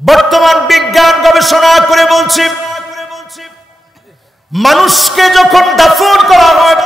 বর্তমান বিজ্ঞান গবেষণা করে বলছি, মানুষকে যখন দাফন করা হয়,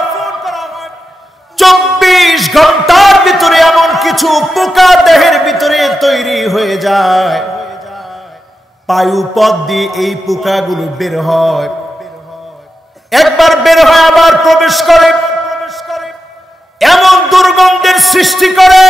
চব্বিশ ঘণ্টার ভিতরে এমন কিছু পোকা দেহের ভিতরে তৈরি হয়ে যায়। পায়ু পথ দিয়ে এই পোকাগুলো বের হয়। একবার বের হয় আবার প্রবেশ করে। এমন দুর্গন্ধের সৃষ্টি করে।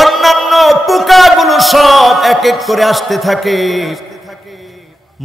অন্যান্য পোকাগুলো সব এক এক করে আসতে থাকে।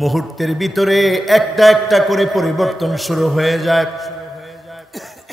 মুহূর্তের ভিতরে একটা একটা করে পরিবর্তন শুরু হয়ে যায়।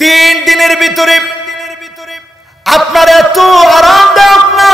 তিন দিনের ভিতরে আপনার এত আরামদায়ক না,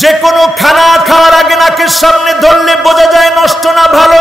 যে কোনো খানা খাওয়ার আগে নাকের সামনে ধরলে বোঝা যায় নষ্ট না ভালো।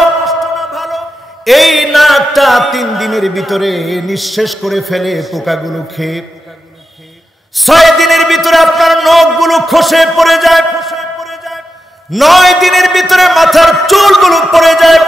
এই নাকটা তিন দিনের ভিতরে নিঃশেষ করে ফেলে পোকাগুলো খেয়ে ছয় দিনের ভিতরে আপনার নখগুলো খসে পড়ে যায়। নয় দিনের ভিতরে মাথার চুলগুলো পড়ে যায়।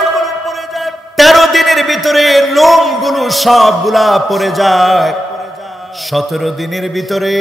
তেরো দিনের ভিতরে লোমগুলো সবগুলা পড়ে যায়। সতেরো দিনের ভিতরে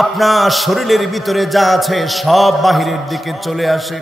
আপনার শরীরের ভিতরে যা আছে সব বাহিরের দিকে চলে আসে।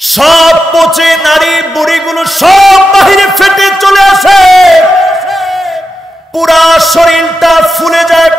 সব পচে নারী বুড়িগুলো সব বাহিরে ফেটে চলে আসে। পুরা শরীরটা ফুলে যায়।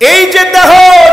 এই যে দেহ,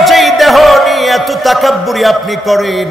যেই দেহ নিয়ে এত তাকাব্বুরি আপনি করেন,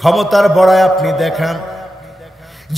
ক্ষমতার বড়ায় আপনি দেখান।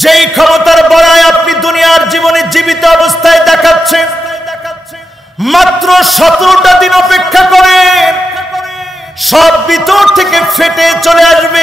যেই ক্ষমতার বড়ায় আপনি দুনিয়ার জীবনে জীবিত অবস্থায় দেখাচ্ছেন, মাত্র সতেরোটা দিন অপেক্ষা করেন, সব ভিতর থেকে ফেটে চলে আসবে।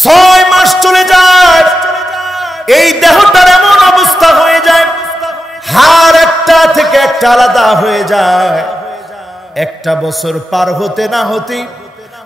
ছয় মাস চলে যায়, এই দেহটার এমন অবস্থা হয়ে যায় হার একটা থেকে একটা আলাদা হয়ে যায়। একটা বছর পার হতে না হতে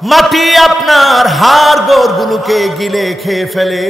মাটি আপনার হাড় গোড়গুলোকে গিলে খেয়ে ফেলে।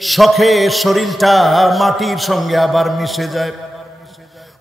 শখে শরীরটা মাটির সঙ্গে আবার মিশে যায়।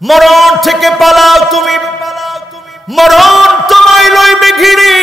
মরণ থেকে পালাও তুমি। মরণ তোমায় লইবে ঘিরি।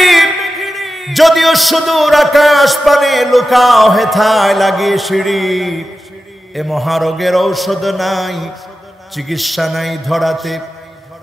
যদিও সুদূর আকাশ পানে লুকাও হেথায় লাগিয়ে সিঁড়ি। এ মহারোগের ঔষধ নাই, চিকিৎসা নাই ধরাতে।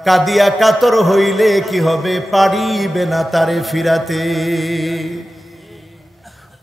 কাদিয়া কাতর হইলে কি হবে? পারিবে না তারে ফিরাতে।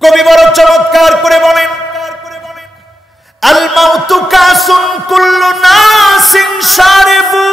কবি বড় চমৎকার করে বলেন আল মাউতু কাসুন কুল্লু নাসিন শারিবু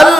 আল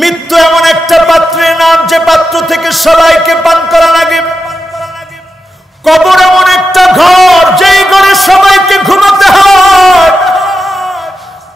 মৃত্যু এমন একটা পাত্রের নাম যে পাত্র থেকে সবাইকে পান করা লাগে কবর এমন একটা ঘর যেই ঘরে সবাইকে ঘুমাতে হয়।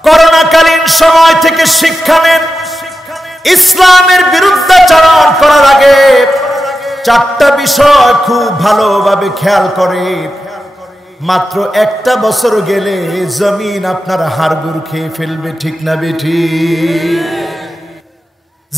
করোনাকালীন সময় থেকে শিক্ষা নেন, ইসলামের বিরুদ্ধাচরণ করার আগে চারটা বিষয় খুব ভালোভাবে খেয়াল করে। মাত্র একটা বছর গেলে জমিন আপনার হাড়গুড় খেয়ে ফেলবে, ঠিক না বেঠি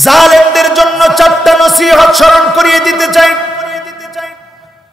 জালেমদের জন্য চারটা নসিহত স্মরণ করিয়ে দিতে চাই।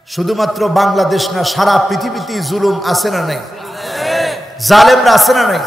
শুধুমাত্র বাংলাদেশ না, সারা পৃথিবীতে জুলুম আছে না নাই? জালেমরা আছে না নাই?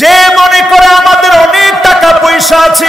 যে মনে করে আমাদের অনেক টাকা পয়সা আছে,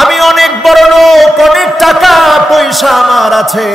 আমি অনেক বড় লোক, অনেক টাকা পয়সা আমার আছে।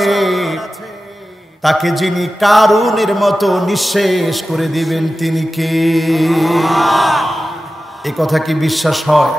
তাকে যিনি কারুনের মতো নিঃশেষ করে দিবেন, তিনি কে? এ কথা কি বিশ্বাস হয়?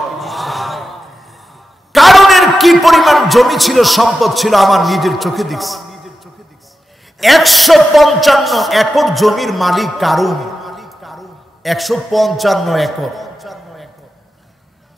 কারণের কি পরিমাণ জমি ছিল, সম্পদ ছিল, আমার নিজের চোখে দেখছি। একশো পঞ্চান্ন একর জমির মালিক কারণ একশো পঞ্চান্ন একর।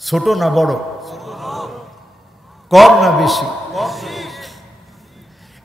ছোট না বড়? কম না বেশি?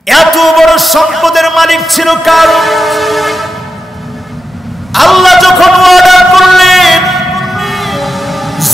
এত বড় সম্পদের মালিক ছিল কারণ আল্লাহ যখন অর্ডার করলেন,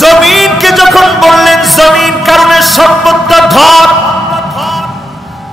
জমিনকে যখন বললেন, জমিন কারণের সম্পদটা ধর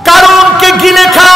কারণকে গিলে খা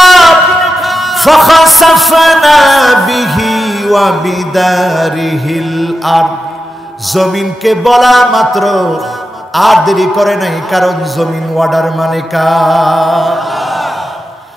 জমিনকে বলা মাত্র আর দেরি করে নাই, কারণ জমিন ওয়াডার কার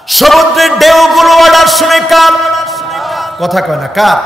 সমুদ্রের ঢেউগুলো অর্ডার শুনে কার? কথা কয় না, কার?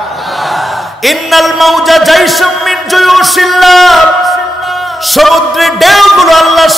ইন্নাল মাউজা জাইসুম মিন জুয়ুশিল্লাহ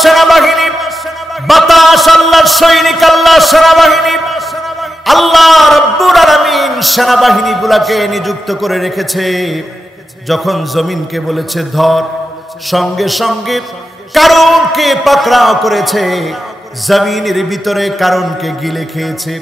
সেনাবাহিনী, বাতাস আল্লাহর সৈনিক, আল্লাহর সেনাবাহিনী, আল্লাহ রব্বুল আলামিন সেনাবাহিনী গুলাকে নিযুক্ত করে রেখেছে। যখন জমিনকে বলেছে ধর, সঙ্গে সঙ্গে কারণকে পাকড়াও করেছে। জমিনের ভিতরে কারণকে গিলে খেয়েছে।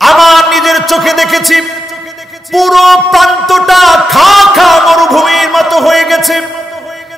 আমার নিজের চোখে দেখেছি, পুরো প্রান্তটা খা খা মরুভূমির মতো হয়ে গেছে।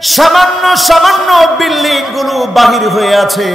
সামান্য সামান্য বিল্ডিংগুলো বাহির হয়ে আছে।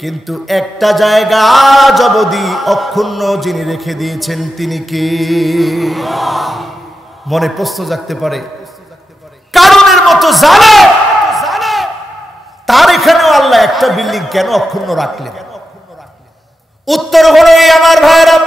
কিন্তু একটা জায়গা আজ অবধি অক্ষুণ্ণ যিনি রেখে দিয়েছেন তিনি কে? মনে প্রশ্ন জাগতে পারে। কারণের মতো জানো তার এখানেও আল্লাহ একটা বিল্ডিং কেন অক্ষুণ্ণ রাখলেন উত্তর হলো এই আমার ভাইরা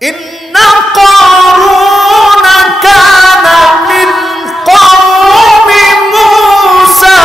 ইন্না قارون كان من قوم موسى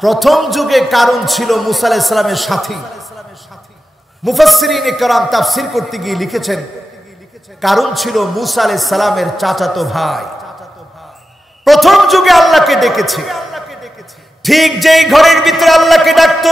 প্রথম যুগে কারণ ছিল মুসা আলাইহিস সালামের সাথী মুফাসসিরিন کرام তাফসীর করতে গিয়ে লিখেছেন কারণ ছিল মুসা আলাইহিস সালামের চাচাতো ভাই প্রথম যুগে আল্লাহকে ডেকেছে ঠিক যেই ঘরের ভিতরে আল্লাহকে ডাকতো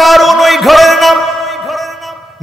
কারণ ওই ঘরের নাম।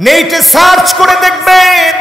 নেইটে সার্চ করে দেখবেন,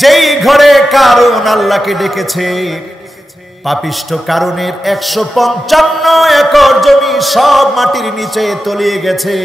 যেই ঘরে কারণ আল্লাহকে ডেকেছে। পাপিষ্ট কারণের একশো পঞ্চান্ন একর জমি সব মাটির নিচে তলিয়ে গেছে।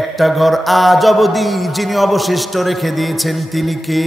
একটা ঘর আজ অবধি যিনি অবশিষ্ট রেখে দিয়েছেন তিনি কে?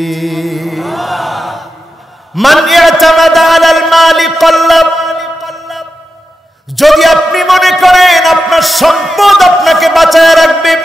যদি আপনি মনে করেন আপনার সম্পদ আপনাকে বাঁচায় রাখবে,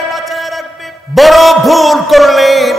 বড় ভুল করলেন।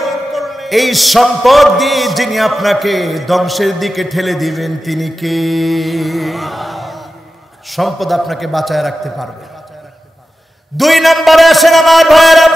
এই সম্পদ দিয়ে যিনি আপনাকে ধ্বংসের দিকে ঠেলে দিবেন, তিনি কে? সম্পদ আপনাকে বাঁচায় রাখতে পারবে। দুই নম্বরে আসেন আমার ভাইয়েরা।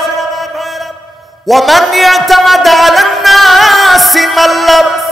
ওমান ইয়াতামাদা আলান নাসি মাল্লাব।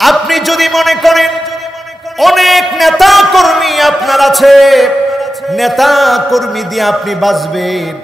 আপনি যদি মনে করেন অনেক নেতা কর্মী আপনার আছে, নেতা কর্মী দিয়ে আপনি বাঁচবেন।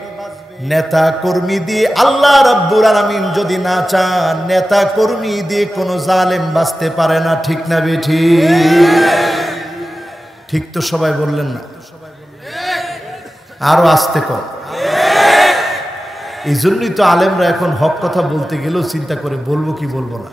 নেতা কর্মী দিয়ে আল্লাহ রাব্বুল আলামিন যদি না চান, নেতা কর্মী দিয়ে কোনো জালেম বাঁচতে পারে না, ঠিক না বেঠি? ঠিক তো সবাই বললেন না? আরও আসতে কর এই জন্যই তো আলেমরা এখন হক কথা বলতে গেলেও চিন্তা করে বলব কি বলব না।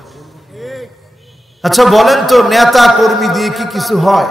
আচ্ছা বলেন তো, নেতা কর্মী দিয়ে কি কিছু হয়?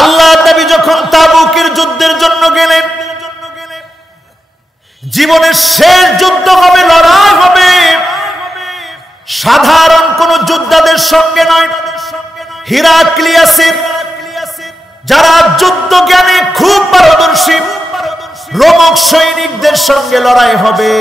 আল্লাহ নবী যখন তাবুকের যুদ্ধের জন্য গেলেন, জীবনের শেষ যুদ্ধ হবে, লড়াই হবে। সাধারণ কোন যোদ্ধাদের সঙ্গে নয়। হিরাক্লিয়াসের, যারা যুদ্ধ জ্ঞানে খুব পারদর্শী, রোমক সৈনিকদের সঙ্গে লড়াই হবে।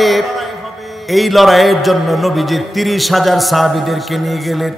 এই লড়াইয়ের জন্য নবীজি তিরিশ হাজার সাহাবিদেরকে নিয়ে গেলেন।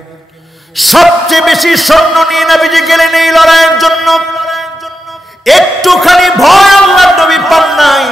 সবচেয়ে বেশি স্বর্ণ নিয়ে নবীজি গেলেন এই লড়াইয়ের জন্য। একটুখানি ভয় আল্লাহ নবী পান নাই।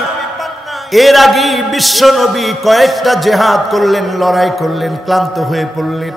এর আগে বিশ্ব নবী কয়েকটা জেহাদ করলেন, লড়াই করলেন, ক্লান্ত হয়ে পড়লেন।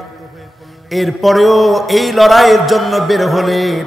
এরপরেও এই লড়াইয়ের জন্য বের হলেন।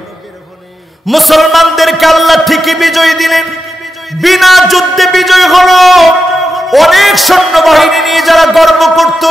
মুসলমানদেরকে আল্লাহ ঠিকই বিজয় দিলেন। বিনা যুদ্ধে বিজয় হলো। অনেক সৈন্যবাহিনী নিয়ে যারা গর্ব করত,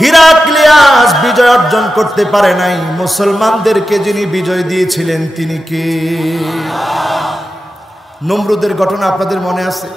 হিরাক্লিয়াস বিজয় অর্জন করতে পারে নাই। মুসলমানদেরকে যিনি বিজয় দিয়েছিলেন, তিনি কে? নমরুদের ঘটনা আপনাদের মনে আছে?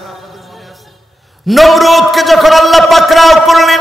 নমরুদকে যখন আল্লাহ পাকরাও করলেন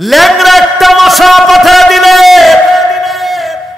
ল্যাংরা একটা মশা পাঠিয়ে দিলেন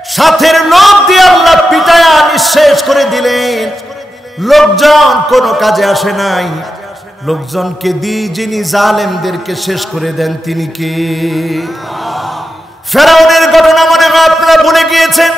সাথের লোক দিয়ে আল্লাহ পিটায়া নিঃশেষ করে দিলেন। লোকজন কোনো কাজে আসে নাই। লোকজনকে দিয়ে যিনি জালেমদেরকে শেষ করে দেন, তিনি কে? ফেরাউনের ঘটনা মনে হয় আপনারা ভুলে গিয়েছেন।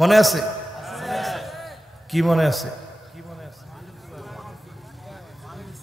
মনে আছে? কি মনে আছে?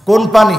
কোন পানি?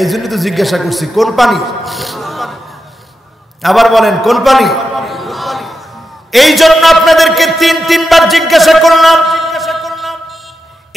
এই জন্য তো জিজ্ঞাসা করছি, কোন পানি? আবার বলেন, কোন পানি? এই জন্য আপনাদেরকে তিন, তিনবার জিজ্ঞাসা করলাম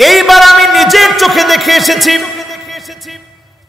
এইবার আমি নিজের চোখে দেখে এসেছি।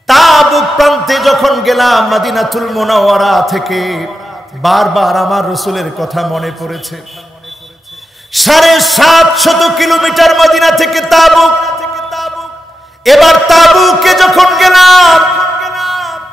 তাবুক প্রান্তে যখন গেলাম মাদিনাতুল মোনাওয়ারা থেকে, বারবার আমার রসুলের কথা মনে পড়েছে। সাড়ে সাতশত কিলোমিটার মদিনা থেকে তাবুক। এবার তাবুকে যখন গেলাম,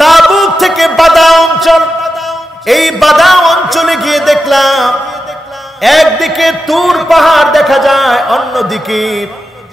তাবুক থেকে বাদা অঞ্চল। এই বাদা অঞ্চলে গিয়ে দেখলাম, একদিকে তুর পাহাড় দেখা যায়, অন্যদিকে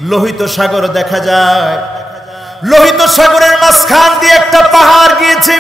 লোহিত সাগর দেখা যায়। লোহিত সাগরের মাঝখান দিয়ে একটা পাহাড় গিয়েছে।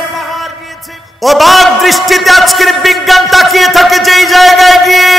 অবাক দৃষ্টিতে আজকের বিজ্ঞান তাকিয়ে থাকে যেই জায়গায় গিয়ে।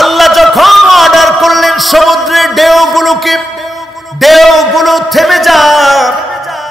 আল্লাহ যখন অর্ডার করলেন সমুদ্রের ঢেউগুলোকে, ঢেউগুলো থেমে যা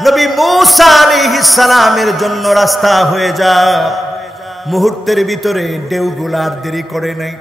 নবী মুসা আলাইহিস সালামের জন্য রাস্তা হয়ে যা মুহূর্তের ভিতরে ঢেউগুলো আর দেরি করে নাই।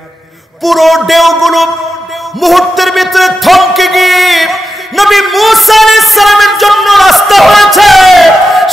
পুরো ঢেউগুলো মুহূর্তের ভিতরে থমকে গিয়ে নবী মুসা আলাইহিস জন্য রাস্তা হয়েছে।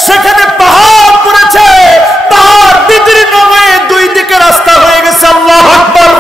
সেখানে পাহাড় পড়েছে। পাহাড় বিদীর্ণ হয়ে দুই দিকে রাস্তা হয়ে গেছে। আল্লাহ আকবার।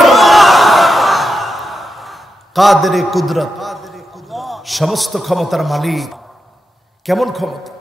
কাদেরে কুদরত? সমস্ত ক্ষমতার মালিক। কেমন ক্ষমতা?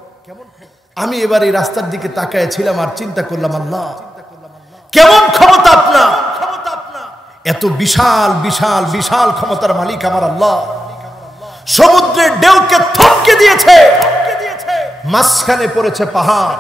আমি এবার এই রাস্তার দিকে তাকায় ছিলাম আর চিন্তা করলাম, আল্লাহ, কেমন ক্ষমতা আপনার? এত বিশাল বিশাল বিশাল ক্ষমতার মালিক আমার আল্লাহ। সমুদ্রের ঢেউকে থমকে দিয়েছে। মাঝখানে পড়েছে পাহাড়।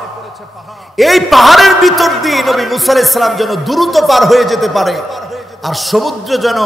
এই পাহাড়ের ভিতর দিয়ে নবী মুসা ইসলাম যেন দ্রুত পার হয়ে যেতে পারে আর সমুদ্র যেন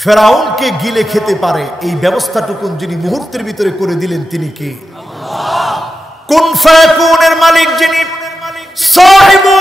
ফেরাউনকে গিলে খেতে পারে, এই ব্যবস্থাটুকুন যিনি মুহূর্তের ভিতরে করে দিলেন তিনি কে? কোন ফায়াকুনের মালিক যিনি? সাহিবু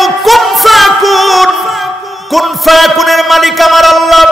কোন ফায়াকুনের মালিক আমার আল্লাহ?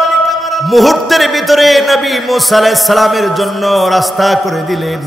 মুহূর্তের ভিতরে নবী মুসা সালামের জন্য রাস্তা করে দিলেন।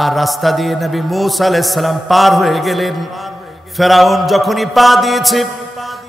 আর রাস্তা দিয়ে নবী মুসা সালাম পার হয়ে গেলেন। ফেরাউন যখনই পা দিয়েছে,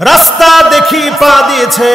রাস্তা দেখি পা দিয়েছে,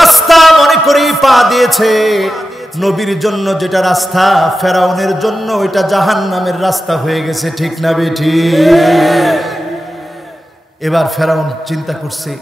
রাস্তা মনে করি পা দিয়েছে। নবীর জন্য যেটা রাস্তা, ফেরাউনের জন্য ওইটা জাহান নামের রাস্তা হয়ে গেছে, ঠিক না বেঠি এবার ফেরাউন চিন্তা করছে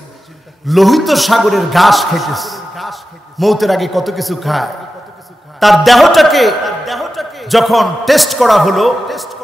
লোহিত সাগরের ঘাস খাইতেছে মৌতের আগে কত কিছু খায়। তার দেহটাকে যখন টেস্ট করা হলো,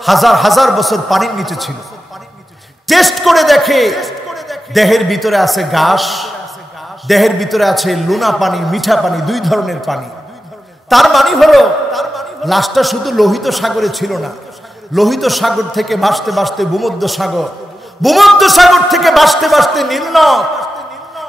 হাজার হাজার বছর পানির নিচে ছিল। টেস্ট করে দেখে দেহের ভিতরে আছে ঘাস, দেহের ভিতরে আছে লুনা পানি, মিঠা পানি, দুই ধরনের পানি। তার মানে হলো, লাশটা শুধু লোহিত সাগরে ছিল না। লোহিত সাগর থেকে ভাসতে ভাসতে ভূমধ্য সাগর ভূমধ্য সাগর থেকে ভাসতে ভাসতে নিম্ন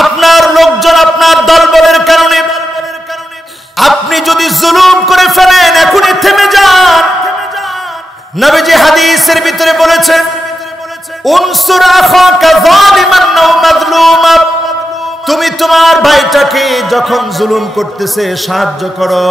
আপনার লোকজন আপনার দলবলের কারণে। আপনি যদি জুলুম করে ফেলেন, এখনই থেমে যান। নবীজি হাদিসের ভিতরে বলেছেন তুমি তোমার ভাইটাকে যখন জুলুম করতেছে, সাহায্য করো।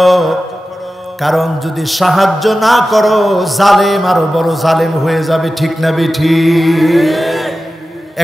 কারণ যদি সাহায্য না করো, জালেম আরও বড় জালেম হয়ে যাবে, ঠিক না বেঠি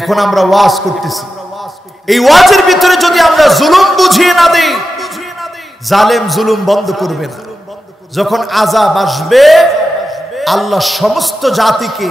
এখন আমরা ওয়াজ করতেছি। এই ওয়াজের ভিতরে যদি আমরা জুলুম বুঝিয়ে না দেই, জালেম জুলুম বন্ধ করবে না। যখন আজাব আসবে, আল্লাহ সমস্ত জাতিকে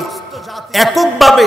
এককভাবে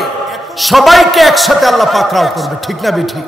সবাইকে একসাথে আল্লাহ পাকড়াও করবে। ঠিক না বেঠি?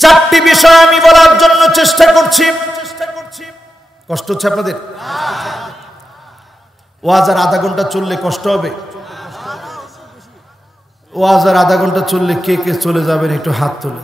চারটি বিষয় আমি বলার জন্য চেষ্টা করছি। কষ্ট হচ্ছে আপনাদের? ওয়াজ আর আধা ঘণ্টা চললে কষ্ট হবে। ওয়াজ আর আধা ঘণ্টা চললে কে কে চলে যাবেন একটু হাত তুলে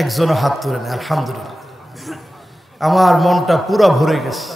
একজনও হাত তুলে নেই আলহামদুলিল্লাহ। আমার মনটা পুরো ভরে গেছে।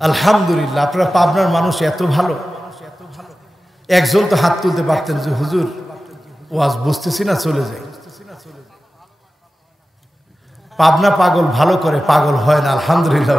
আলহামদুলিল্লাহ, আপনারা পাবনার মানুষ এত ভালো। একজন তো হাত তুলতে পারতেন যে, হুজুর ওয়াজ বুঝতেছি না, চলে যাই। পাবনা পাগল ভালো করে, পাগল হয় না, আলহামদুলিল্লাহ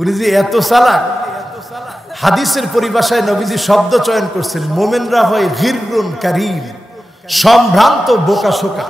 উনি যে এত চালাক হাদিসের পরিভাষায় নবীজি শব্দ চয়ন করছেন, মোমেনরা হয় ঘিরুন কারিম, সম্ভ্রান্ত বোকা শোকা।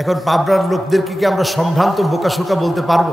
এখন পাবনার লোকদেরকে কি আমরা সম্ভ্রান্ত বোকা শোকা বলতে পারব?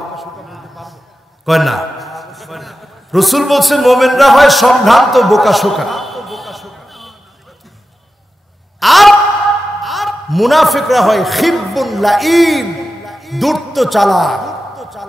কয় না। রসুল বলছেন, মোমেনরা হয় সম্ভ্রান্ত বোকা শোকা। আর মুনাফিকরা হয় খিব্বুন লাইম চালাক।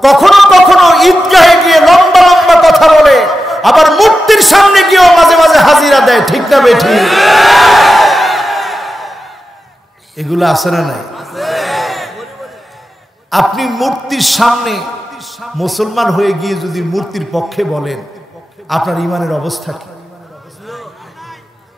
কখনো কখনো ঈদগাহে গিয়ে লম্বা লম্বা কথা বলে আবার মূর্তির সামনে গিয়েও মাঝে মাঝে হাজিরা দেয়, ঠিক না বেঠি? এগুলো আছে না নাই? আপনি মূর্তির সামনে মুসলমান হয়ে গিয়ে যদি মূর্তির পক্ষে বলেন, আপনার ইমানের অবস্থা কি?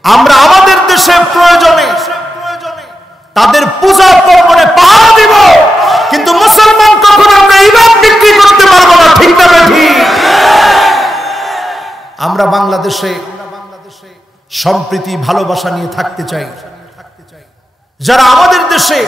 আমরা আমাদের দেশের প্রয়োজনে তাদের পূজা পর্বণে পাহারা দিব, কিন্তু মুসলমান কখনো আমরা ইমান বিক্রি করতে পারব না ঠিক না ঠিক আমরা বাংলাদেশে সম্প্রীতি, ভালোবাসা নিয়ে থাকতে চাই। যারা আমাদের দেশে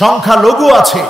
সংখ্যা লঘু আছে,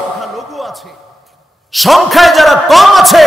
সংখ্যায় যারা কম আছে,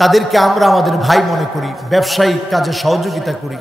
তাদেরকে আমরা আমাদের ভাই মনে করি, ব্যবসায়িক কাজে সহযোগিতা করি।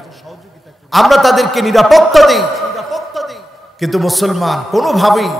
আমরা তাদেরকে নিরাপত্তা দিই। কিন্তু মুসলমান কোনোভাবেই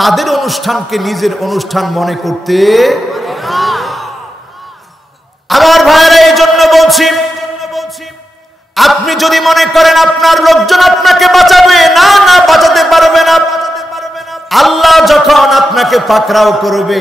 তাদের অনুষ্ঠানকে নিজের অনুষ্ঠান মনে করতে আমার বলছি, আপনি যদি মনে করেন আপনার লোকজন আপনাকে বাঁচাবে, না না, বাঁচাতে পারবে না। আল্লাহ যখন আপনাকে পাকরাও করবে,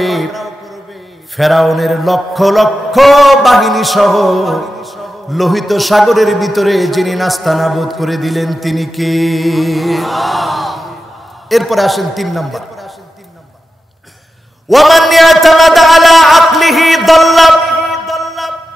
ফেরাউনের লক্ষ লক্ষ বাহিনী সহ লোহিত সাগরের ভিতরে যিনি নাস্তানাবোধ করে দিলেন, তিনি কে? এরপরে আসেন তিন নম্বর।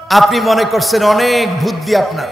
আপনি মনে করছেন অনেক বুদ্ধি আপনার।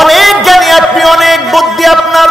অনেক জ্ঞানী আপনি, অনেক বুদ্ধি আপনার।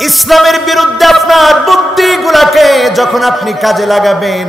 ইসলামের বিরুদ্ধে আপনার যখন আপনি কাজে লাগাবেন,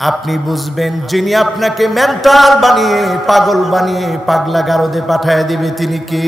আপনি বুঝবেন যিনি আপনাকে মেন্টাল বানিয়ে, পাগল বানিয়ে, পাগলা গারদে পাঠায় দিবে তিনি কি?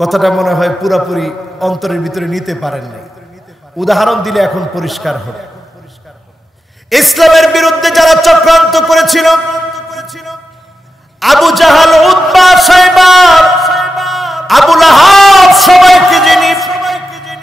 কথাটা মনে হয় পুরাপুরি অন্তরের ভিতরে নিতে পারেন নাই। উদাহরণ দিলে এখন পরিষ্কার হবে। ইসলামের বিরুদ্ধে যারা চক্রান্ত করেছিল, আবু জাহাল উদ্বা আবুল সবাইকে যিনি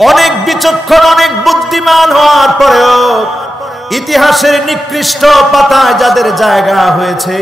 অনেক বিচক্ষণ, অনেক বুদ্ধিমান হওয়ার পরেও ইতিহাসের নিকৃষ্ট পাতায় যাদের জায়গা হয়েছে,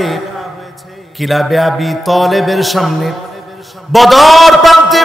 কিলাবে আবি তলেবের সামনে, বদর প্রান্তে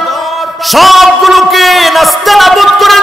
সবগুলোকে নাস্তানাবুদ করে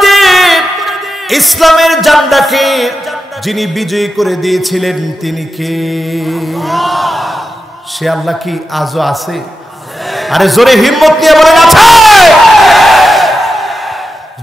ইসলামের জান্ডাকে যিনি বিজয়ী করে দিয়েছিলেন, তিনি কে? সে আল্লাহ কি আজও আছে? আরে জোরে হিম্মত নিয়ে বলেন, আছে!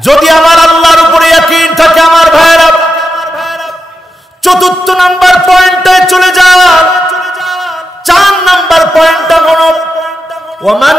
যদি আমার আল্লাহর উপরে ইয়াকিন থাকে আমার ভাইরা চতুর্থ নাম্বার পয়েন্টে চলে যান। চার নাম্বার পয়েন্টটা হলো ওমান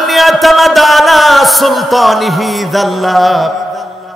আলা সুলতানিহি দাল্লা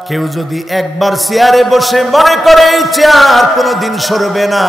কেউ যদি একবার চেয়ারে বসে মনে করে এই চেয়ার কোনোদিন সরবে না।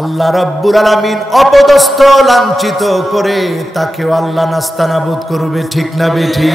আল্লাহ রব্বুর আলামিন অপদস্থ, লাঞ্ছিত করে তাকেও আল্লাহ নাস্তানাবুদ করবে, ঠিক না বেঠি?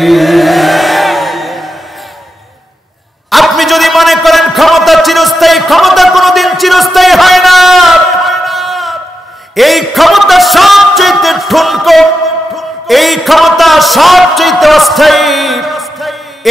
আপনি যদি মনে করেন ক্ষমতা চিরস্থায়ী, ক্ষমতা কোনোদিন চিরস্থায়ী হয় না। এই ক্ষমতা সবচেয়ে ঠুনকো এই ক্ষমতা সবচেয়ে অস্থায়ী।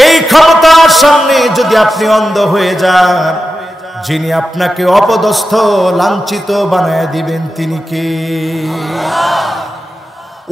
এই ক্ষমতার সামনে যদি আপনি অন্ধ হয়ে যান, যিনি আপনাকে অপদস্থ, লাঞ্ছিত বানায় দিবেন তিনি কে?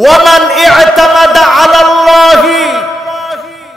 ওয়ামান ইআতামাদা আলাল্লাহি,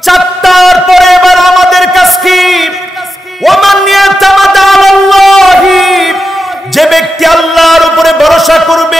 চারটার পরে এবার আমাদের কাছ কি? ওয়ামান ইআতামাদা আলাল্লাহি, যে ব্যক্তি আল্লাহর উপরে ভরসা করবে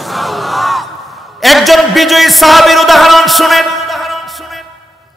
একজন বিজয়ী সাহাবীর উদাহরণ শুনেন।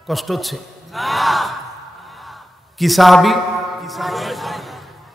কষ্ট হচ্ছে? কি সাহাবি?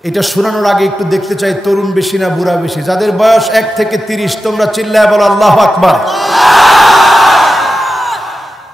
এটা শোনানোর আগে একটু দেখতে চাই, তরুণ বেশি না বুড়া বেশি? যাদের বয়স এক থেকে তিরিশ, তোমরা চিল্লায় বলো, আল্লাহ আকবার।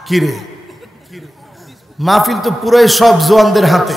কিরে মাহফিল তো পুরোই সব জোয়ানদের হাতে।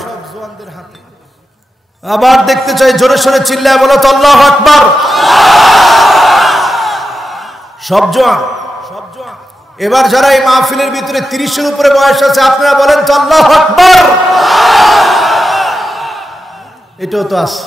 আবার দেখতে চাই, জোরে সোরে চিল্লায় বলো তো, আল্লাহ আকবার। সব জোয়ান। এবার যারা এই মাহফিলের ভিতরে তিরিশের উপরে বয়স আছে, আপনারা বলেন তো আল্লাহ আকবর। এটাও তো আছে।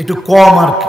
একটু কম আর কি।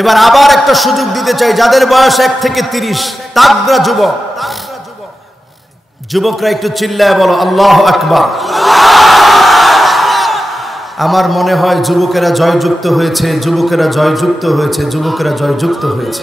এবার আবার একটা সুযোগ দিতে চাই, যাদের বয়স এক থেকে তিরিশ, তাগরা যুবক। যুবকরা একটু চিল্লায় বলো, আল্লাহ আকবার। আমার মনে হয় যুবকেরা জয়যুক্ত হয়েছে, যুবকেরা জয়যুক্ত হয়েছে, যুবকেরা জয়যুক্ত হয়েছে।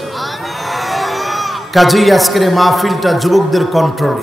কাজেই আজকের মাহফিলটা যুবকদের কন্ট্রোলে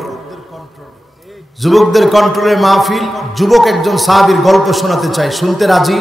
যুবকদের কন্ট্রোলে মাহফিল, যুবক একজন সাহাবির গল্প শোনাতে চাই শুনতে রাজি?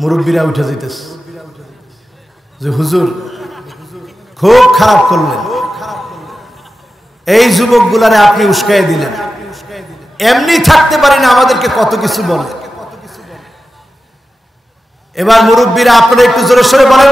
মুরব্বীরা উঠে যেতেছে। যে হুজুর, খুব খারাপ করলেন। এই যুবকগুলারে আপনি উস্কাই দিলেন। এমনি থাকতে পারি না, আমাদেরকে কত কিছু বলে। এবার মুরব্বীরা আপনারা একটু জোরে সরে বলেন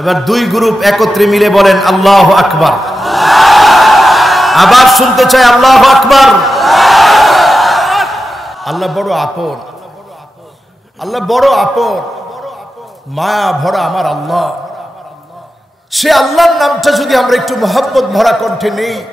এবার দুই গ্রুপ একত্রে মিলে বলেন, আল্লাহ আকবার। আবার শুনতে চাই, আল্লাহ আকবার। আল্লাহ বড় আপন। আল্লাহ বড় আপন। মায়া ভরা আমার আল্লাহ। সে আল্লাহর নামটা যদি আমরা একটু মহব্বত ভরা কণ্ঠে নেই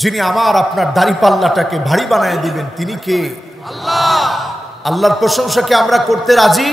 যিনি আমার আপনার দাড়ি পাল্লাটাকে ভারী বানায় দিবেন, তিনি কে? আল্লাহর প্রশংসাকে আমরা করতে রাজি?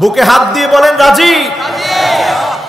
বুকে হাত দিয়ে বলেন, রাজি।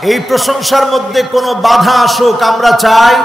এই প্রশংসার মধ্যে কোনো বাধা আসুক, আমরা চাই।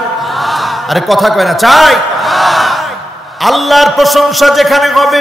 আরে কথা কয় না, চাই। আল্লাহর প্রশংসা যেখানে হবে,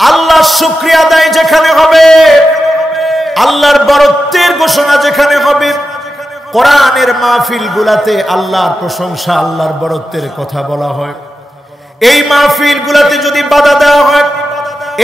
আল্লাহর শুক্রিয়া দেয় যেখানে হবে, আল্লাহর বরত্বের ঘোষণা যেখানে হবে কোরআনের মাহফিল গুলাতে আল্লাহর প্রশংসা, আল্লাহর বরত্বের কথা বলা হয়। এই মাহফিল গুলাতে যদি বাধা দেওয়া হয়,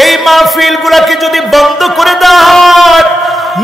এই মাহফিল গুলাকে যদি বন্ধ করে দেওয়া হয়,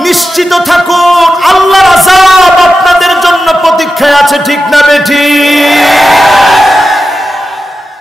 নিশ্চিত থাকুন, আল্লাহর আজাব আপনাদের জন্য প্রতীক্ষায় আছে, ঠিক না বেঠি?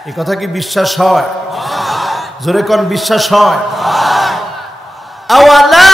এই কথা কি বিশ্বাস হয়? জোরে কোন বিশ্বাস হয়? আওয়ালা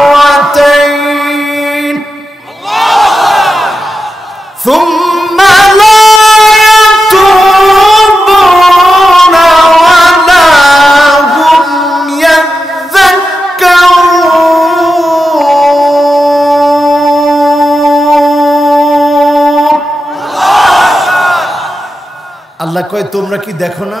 কয়, তোমরা কি দেখো না?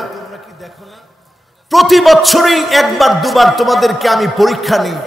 প্রতি বছরই একবার, দুবার তোমাদেরকে আমি পরীক্ষা নিই।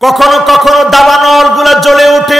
কখনো কখনো দাবানলগুলা জ্বলে ওঠে।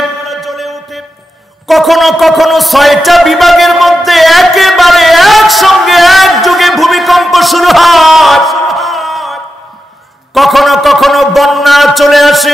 কখনো কখনো ছয়টা বিভাগের মধ্যে একেবারে একসঙ্গে এক যুগে ভূমিকম্প শুরু হয়। কখনো কখনো বন্যা চলে আসে।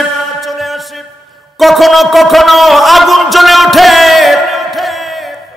কখনো কখনো আগুন জ্বলে ওঠে।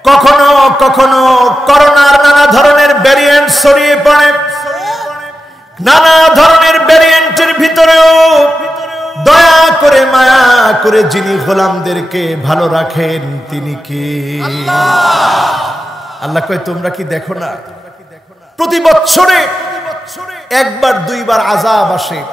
কখনো কখনো করোনার নানা ধরনের ভ্যারিয়েন্ট ছড়িয়ে পড়ে। নানা ধরনের ভ্যারিয়েন্টের ভিতরেও দয়া করে মায়া করে যিনি গোলামদেরকে ভালো রাখেন তিনি কি? আল্লাহ! কয় তোমরা কি দেখো না? প্রতি বছরে একবার দুইবার আজাব আসে।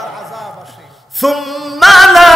সুম্মালা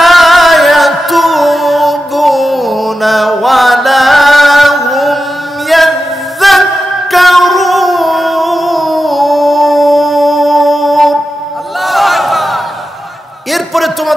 ইয়াতুবুনা ওয়ালা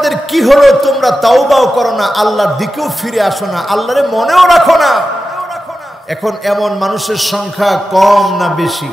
তোমাদের কি হলো? তোমরা তাওবাও করো না, আল্লাহর দিকেও ফিরে আসো না, আল্লাহরে মনেও রাখো না। এখন এমন মানুষের সংখ্যা কম না বেশি?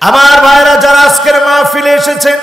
আমার ভাইরা, যারা আজকের মাহফিলে এসেছেন,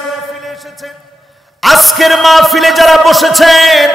আজকের মাহফিলে যারা বসেছেন,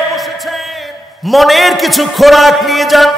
মনের কিছু খোরাক নিয়ে যান।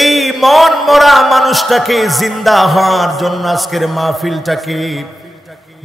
এই মন মরা মানুষটাকে জিন্দা হওয়ার জন্য আজকের মাহফিলটাকে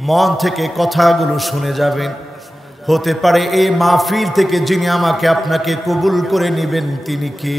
মন থেকে কথাগুলো শুনে যাবেন। হতে পারে এই মাহফিল থেকে যিনি আমাকে আপনাকে কবুল করে নেবেন, তিনি কে?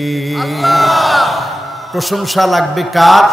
প্রশংসা লাগবে কার?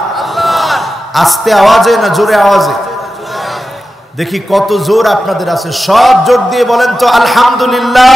আস্তে আওয়াজে না জোরে আওয়াজে? দেখি কত জোর আপনাদের আছে। সব জোর দিয়ে বলেন তো, আলহামদুলিল্লাহ।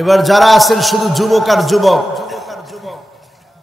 এবার যারা আছেন শুধু যুবক আর যুবক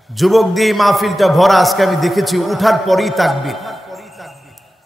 যুবক দিয়ে মাহফিলটা ভরা, আজকে আমি দেখেছি, উঠার পরেই তাকবির।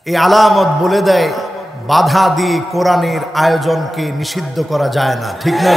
এই আলামত বলে দেয় বাধা দিয়ে কোরআনের আয়োজনকে নিষিদ্ধ করা যায় না, ঠিক না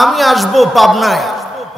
আমি আসব পাবনায়,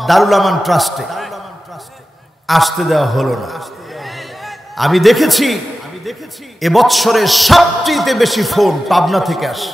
দারুল আমান ট্রাস্টে। আসতে দেওয়া হলো না। আমি দেখেছি আমি দেখেছি এবছরে সবচেয়ে বেশি ফোন পাবনা থেকে আসে।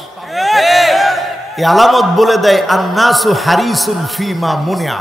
এই আলামত বলে দেয় আর আন্নাসু হারিসুন ফিমা মুনিয়া।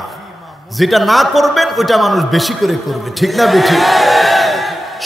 যেটা না করবেন, ওইটা মানুষ বেশি করে করবে, ঠিক না বেঠি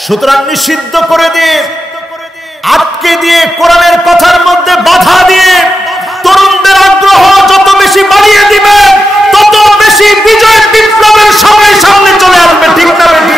সুতরাং নিষিদ্ধ করে দিয়ে আটকে দিয়ে কোরআনের কথার মধ্যে বাধা দিয়ে তরুণদের আগ্রহ যত বেশি বাড়িয়ে দিবে, তত বেশি বিজয় বিপ্লবের সবাই সামনে চলে আসবে। ঠিক না বেঠি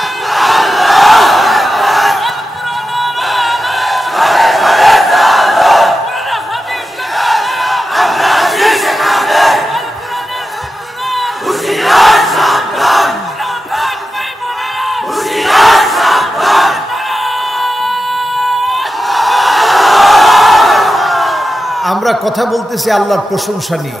আমরা কথা বলতেছি আল্লাহর প্রশংসা নিয়ে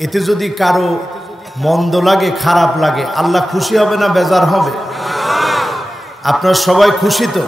এতে যদি কারো মন্দ লাগে খারাপ লাগে আল্লাহ খুশি হবে না বেজার হবে আপনার সবাই খুশি তো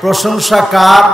প্রশংসা কার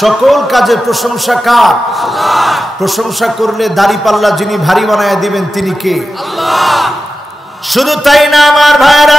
সকল কাজে প্রশংসা কার প্রশংসা করলে দাড়ি পাল্লা যিনি ভারী বানায় দিবেন তিনি কে শুধু তাই না আমার ভাইরা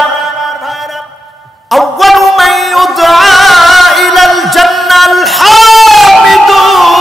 أول من يدعى إلى الجنة الحامدون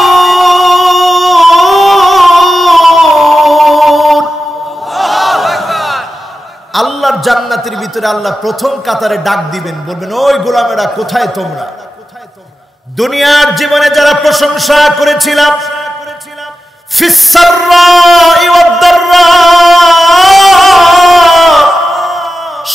আল্লাহর জান্নাতের ভিতরে আল্লাহ প্রথম কাতারে ডাক দিবেন, বলবেন, ওই গোলামেরা, কোথায় তোমরা? দুনিয়ার জীবনে যারা প্রশংসা করেছিলাম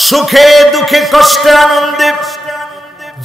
সুখে দুঃখে কষ্টে আনন্দে,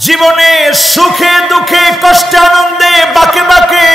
জীবনে সুখে দুঃখে কষ্টে আনন্দে, বাকে বাকে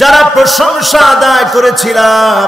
যারা প্রশংসা আদায় করেছিলাম,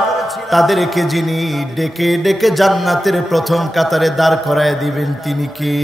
তাদেরকে যিনি ডেকে ডেকে জান্নাতের প্রথম কাতারে দাঁড় করায় দিবেন, তিনি কি?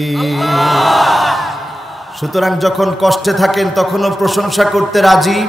সুতরাং যখন কষ্টে থাকেন, তখনও প্রশংসা করতে রাজি।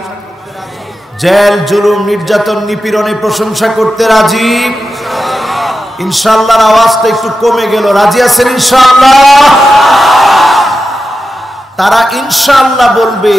জেল, জুলুম, নির্যাতন, নিপীড়নে প্রশংসা করতে রাজি। ইনশাল্লাহর আওয়াজটা একটু কমে গেল। রাজি আছেন ইনশাল্লাহ তারা ইনশাল্লাহ বলবে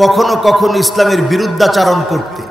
কখনো কখনো ইসলামের বিরুদ্ধাচারণ করতে।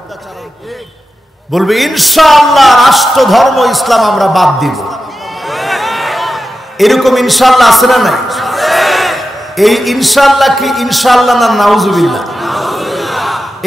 বলবে ইনশাল্লাহ রাষ্ট্র ধর্ম ইসলাম আমরা বাদ দিব। এরকম ইনশাল্লাহ আছে না নাই? এই ইনশাল্লাহ কি ইনশাল্লাহ না নাউজুবিল্লাহ?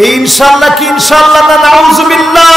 এই ইনশাল্লাহ কি ইনশাল্লাহ না নাউজুবিল্লাহ?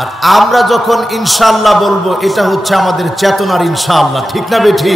আর আমরা যখন ইনশাল্লাহ বলব, এটা হচ্ছে আমাদের চেতনার ইনশাল্লাহ ঠিক না বেঠি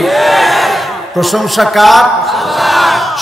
প্রশংসা কার?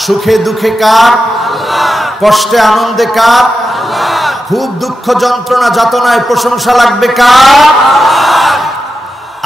সুখে দুঃখে কার? কষ্টে আনন্দে কার? খুব দুঃখ যন্ত্রণা যাতনায় প্রশংসা লাগবে কার?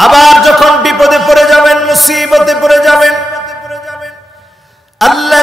আবার যখন বিপদে পড়ে যাবেন, মুসিবতে পড়ে যাবেন আল্লাহ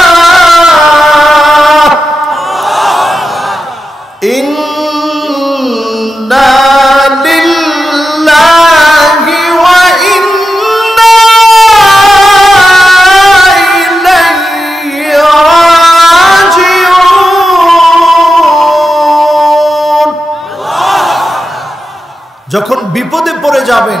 যাবেন।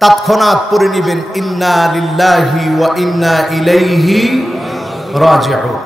তৎক্ষণাৎ পড়ে নিবেন ইন্না লিল্লাহি ওয়া ইন্না ইলাইহি রাজিউন।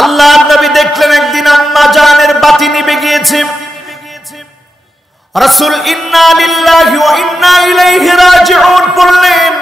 আল্লাহর নবী দেখলেন একদিন আম্মা জানের বাতি নিভে গিয়েছে। রাসূল ইন্না লিল্লাহি ওয়া ইন্না ইলাইহি রাজিউন পড়লেন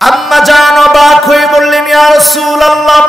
আম্মা জান অবাক হয়ে বললেন ইয়া রাসূলুল্লাহ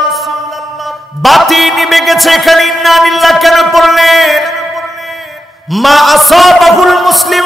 বাতি নিভে গেছে এখানে ইন্না লিল্লাহ কেন পড়লেন? মা মুসলিম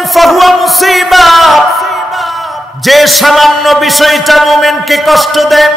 যে সামান্য বিষয়টা মোমেনকে কষ্ট দেয়,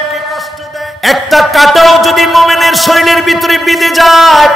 একটা কাটাও যদি মোমেনের শরীরের ভিতরে বিঁধে যায়,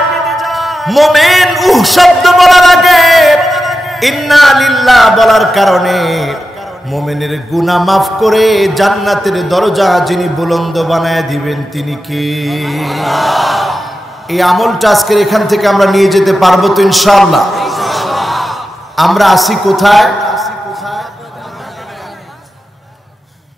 মোমেন উহ শব্দ ইন্না লিল্লাহ বলার কারণে মোমেনের গুনাহ মাফ করে জান্নাতের দরজা যিনি বুলন্দ বানায় দিবেন তিনি কি? এই আমলটা আজকের এখান থেকে আমরা নিয়ে যেতে পারব তো ইনশাআল্লাহ। আমরা আসি কোথায়?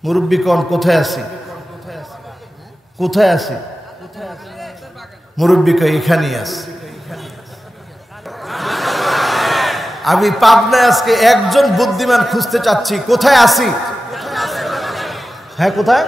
মুরব্বী কন, কোথায় আছি কোথায় আছি মুরব্বীকে এখানেই আছে আমি পাবনায় আজকে একজন বুদ্ধিমান খুঁজতে চাচ্ছি। কোথায় আসি? হ্যাঁ কোথায়?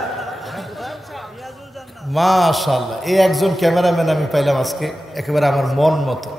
মাশাল্লাহ এই একজন ক্যামেরাম্যান আমি পাইলাম আজকে, একেবারে আমার মন মতো।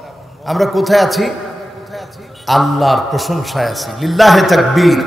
আমরা কোথায় আছি? আল্লাহর প্রশংসায় আছি। লিল্লাহে তাকবীর।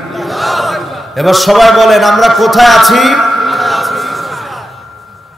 এবার সবাই বলেন, আমরা কোথায় আছি?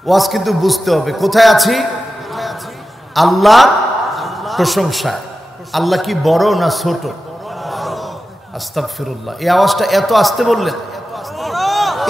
ওয়াজ কিন্তু বুঝতে হবে, কোথায় আছি? আল্লাহ প্রশংসায়। আল্লাহ কি বড় না ছোট? আস্তাগফিরুল্লাহ। এই আওয়াজটা এত আসতে বললেন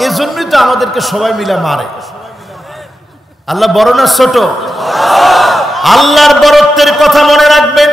এই জন্যই তো আমাদেরকে সবাই মিলে মারে। আল্লাহ বড় না ছোট? আল্লাহর বরত্বের কথা মনে রাখবেন।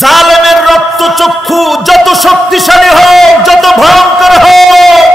জালেমের রক্ত চক্ষু যত শক্তিশালী হোক, যত ভয়ঙ্কর হোক,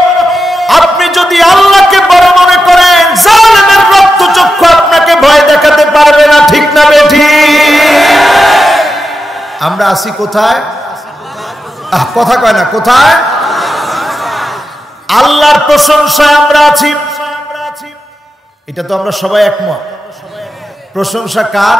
আপনি যদি আল্লাহকে বড় মনে করেন, জালেমের রক্ত চক্ষু আপনাকে ভয় দেখাতে পারবে না, ঠিক না বেঠি? আমরা আসি কোথায়? কথা কয় না, কোথায়? আল্লাহর প্রশংসায় আমরা আছি। এটা তো আমরা সবাই একমত। প্রশংসা কার?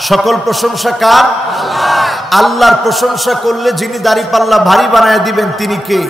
সকল প্রশংসা কার? আল্লাহর প্রশংসা করলে যিনি দাড়ি পাল্লা ভারী বানায় দিবেন, তিনি কে?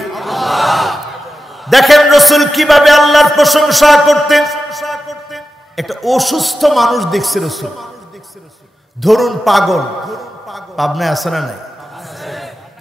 দেখেন রসুল কীভাবে আল্লাহর প্রশংসা করতেন। একটা অসুস্থ মানুষ দেখছে রসুল। ধরুন পাগল। পাবনায় আছে না নাই?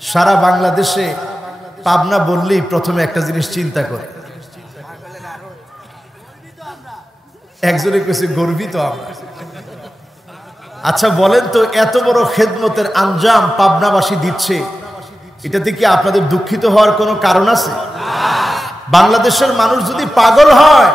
সারা বাংলাদেশে পাবনা বললেই প্রথমে একটা জিনিস চিন্তা করে। একজনে কেছে গর্বিত আমরা। আচ্ছা বলেন তো, এত বড় খেদমতের আঞ্জাম পাবনাবাসী দিচ্ছে, এটাতে কি আপনাদের দুঃখিত হওয়ার কোনো কারণ আছে? বাংলাদেশের মানুষ যদি পাগল হয়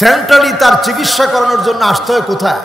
সেন্ট্রালি তার চিকিৎসা করানোর জন্য আসতে হয় কোথায়?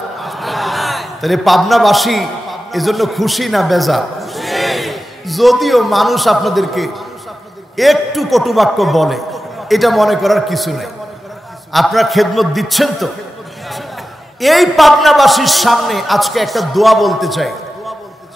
তাহলে পাবনাবাসী এজন্য খুশি না বেজা যদিও মানুষ আপনাদেরকে একটু কটুবাক্য বলে, এটা মনে করার কিছু নেই। আপনার খেদমত দিচ্ছেন তো? এই পাবনাবাসীর সামনে আজকে একটা দোয়া বলতে চাই।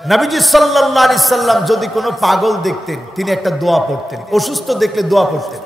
নাবিজি সাল্লাহ আলি সাল্লাম যদি কোনো পাগল দেখতেন, তিনি একটা দোয়া পড়তেন। অসুস্থ দেখলে দোয়া পড়তেন।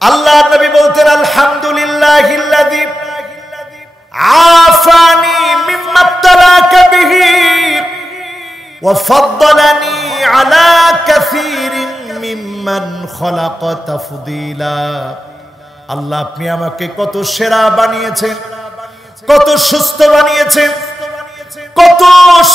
আল্লাহ নবী বলতেন, আলহামদুলিল্লাহ আফানি মিম্মাত্তালাকা বিহি আলা কাসীরিন মিম্মান খালাকা তাফদীলা। আল্লাহ, আপনি আমাকে কত সেরা বানিয়েছেন, কত সুস্থ বানিয়েছেন, কত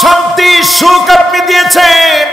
শান্তি, সুখ আপনি দিয়েছেন।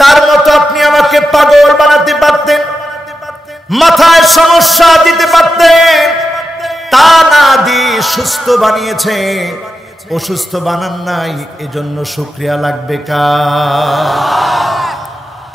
তার মতো আপনি আমাকে পাগল বানাতে পারতেন, মাথায় সমস্যা দিতে পারতেন, তা না দিয়ে সুস্থ বানিয়েছেন। অসুস্থ বানান নাই, এজন্য শুক্রিয়া লাগবে কা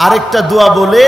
আরেকটা দোয়া বলে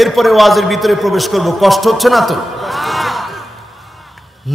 এরপরে ওয়াজের ভিতরে প্রবেশ করব। কষ্ট হচ্ছে না তো?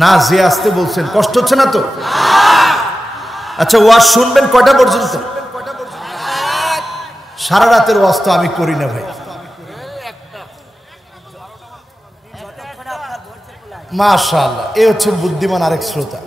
না, যে আসতে বলছেন, কষ্ট হচ্ছে না তো? আচ্ছা ওয়াজ শুনবেন কয়টা পর্যন্ত? সারা রাতের ওয়াজ তো আমি করি না ভাই। মাশাআল্লাহ, এ হচ্ছে বুদ্ধিমান আরেক শ্রোতা।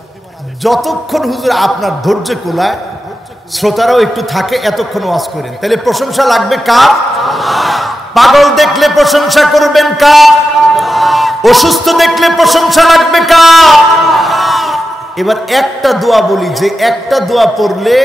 যতক্ষণ হুজুর আপনার ধৈর্য কোলায়, শ্রোতারাও একটু থাকে, এতক্ষণ ওয়াজ করেন। তাহলে প্রশংসা লাগবে কার? পাগল দেখলে প্রশংসা করবেন কার? অসুস্থ দেখলে প্রশংসা লাগবে কার? এবার একটা দোয়া বলি, যে একটা দোয়া পড়লে,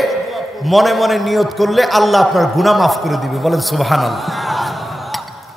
মনে মনে নিয়ত করলে আল্লাহ আপনার গুনাহ মাফ করে দিবে। বলেন সুবহান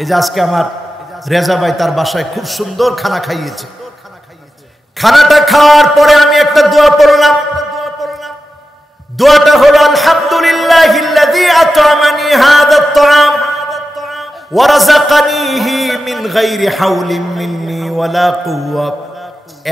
এই যে আজকে আমার রেজা ভাই তার বাসায় খুব সুন্দর খানা খাইয়েছে। খানাটা খাওয়ার পরে আমি একটা দোয়া পড়লাম। দোয়াটা হলো আলহামদুলিল্লাহ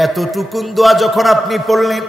এতটুকুন দোয়া যখন আপনি পড়লেন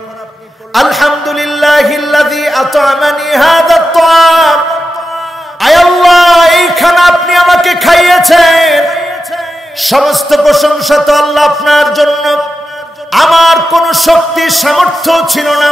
আলহামদুলিল্লাহ ইল্লাযী আত'আমানি হাযা আত-তা'আম আয় আল্লাহ এই খানা আপনি আমাকে খাইয়েছেন। সমস্ত প্রশংসা তো আল্লাহ আপনার জন্য। আমার কোন শক্তি সামর্থ্য ছিল না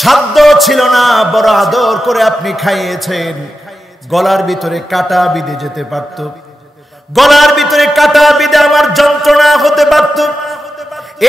সাধ্য ছিল না, বড় আদর করে আপনি খাইয়েছেন। গলার ভিতরে কাটা বিদে যেতে পারত। গলার ভিতরে কাটা বিদে আমার যন্ত্রণা হতে পারত।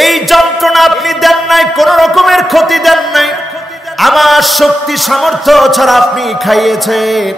এই যন্ত্রণা আপনি দেন নাই, কোন রকমের ক্ষতি দেন নাই। আমার শক্তি, সামর্থ্য ছাড়া আপনি খাইয়েছেন।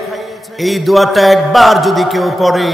এই দোয়াটা একবার যদি কেউ পড়ে,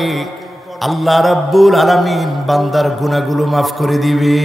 আল্লাহ রাব্বুল আলামিন বান্দার গুনাহগুলো মাফ করে দিবে।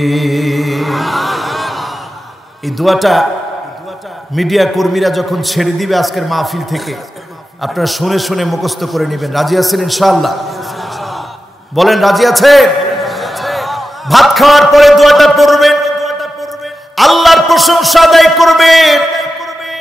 এই দোয়াটা মিডিয়া কর্মীরা যখন ছেড়ে দিবে আজকের মাহফিল থেকে আপনারা শুনে শুনে মুখস্থ করে নেবেন। রাজি আছেন ইনশাআল্লাহ? বলেন, রাজি আছেন? ভাত খাওয়ার পরে দোয়াটা পড়বেন। আল্লাহর প্রশংসা আদায় করবেন।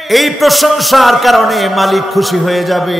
এই প্রশংসার কারণে মালিক খুশি হয়ে যাবে।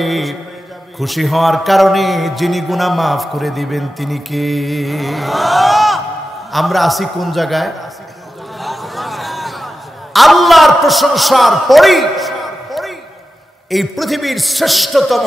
খুশি হওয়ার কারণে যিনি গুণা মাফ করে দিবেন, তিনি কে? আমরা আসি কোন জায়গায়? আল্লাহর প্রশংসার পরেই এই পৃথিবীর শ্রেষ্ঠতম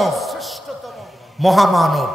মহামানব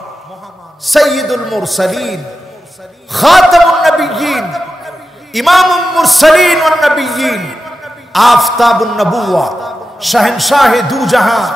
সৈয়দুল মুরসালিন, খাতামুন নবিয়্যিন ইমামুল মুরসালিন ওয়ান নবিয়্যিন, আফতাবুন নবুওয়া, শাহেনশাহে দু জাহান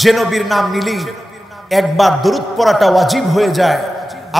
যে নবীর নাম নিলি একবার দরুদ পড়াটা ওয়াজিব হয়ে যায়।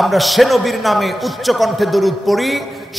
আমরা সে নবীর নামে উচ্চ কণ্ঠে দরুদ পড়ি,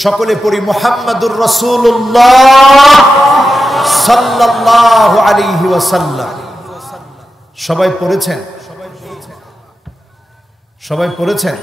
সকলে পড়ি মোহাম্মদুর রসুল্লাহ সাল্লাল্লাহু আলাইহি ওয়াসাল্লাম। সবাই পড়েছেন? সবাই পড়েছেন?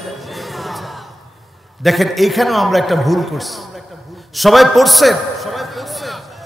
দেখেন, এইখানেও আমরা একটা ভুল করছি। সবাই পড়ছেন?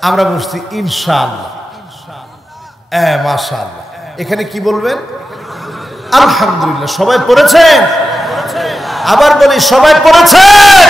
আমরা বলছি, ইনশাআল্লাহ। এখানে কি বলবেন? আলহামদুলিল্লাহ, সবাই পড়েছেন? আবার বলি, সবাই পড়েছেন?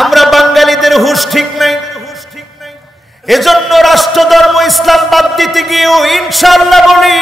আমরা বাঙালিদের হুশ ঠিক নাই। এজন্য রাষ্ট্র ধর্ম ইসলাম বাদ দিতে গিয়েও ইনশাআল্লাহ বলি,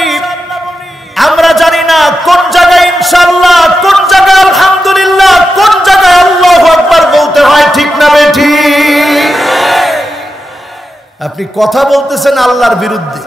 আমরা জানি না কোন জায়গায় ইনশাআল্লাহ, কোন জায়গায় আলহামদুলিল্লাহ, কোন জায়গায় আল্লাহু আকবার বলতে হয়, ঠিক না বেঠি আপনি কথা বলতেছেন আল্লাহর বিরুদ্ধে।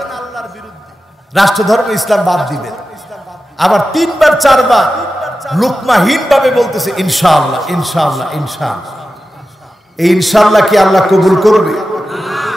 রাষ্ট্রধর্ম ইসলাম বাদ দিবেন। আবার তিনবার, চারবার লুকমাহীন ভাবে বলতেছে, ইনশাআল্লাহ ইনশাআল্লাহ ইনশাআল্লাহ। এই ইনশাআল্লাহ কি আল্লাহ কবুল করবে?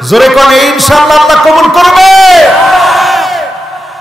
জোরে কোন এই ইনশাআল্লাহ আল্লাহ কবুল করবে।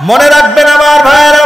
মনে রাখবেন আমার ভাইয়েরা,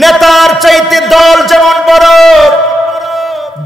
নেতার চাইতে দল যেমন বড়,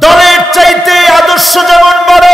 দলের চাইতে আদর্শ যেমন বড়,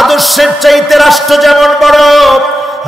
আদর্শের চাইতে রাষ্ট্র যেমন বড়,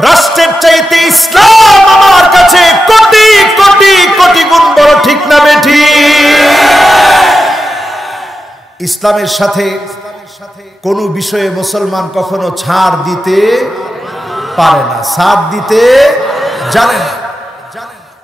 রাষ্ট্রের চাইতে ইসলাম আমার কাছে কোটি কোটি কোটি গুণ বড়, ঠিক না বেঠি ইসলামের সাথে কোন বিষয়ে মুসলমান কখনো ছাড় দিতে পারে না, ছাড় দিতে জানে না।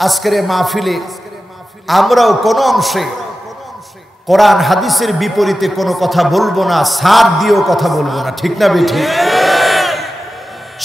আজকের মাহফিলে আমরাও কোন অংশে কোরআন, হাদিসের বিপরীতে কোনো কথা বলব না সার দিয়েও কথা বলব না, ঠিক না বেঠি?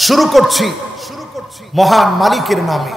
শুরু করছি মহান মালিকের নামে।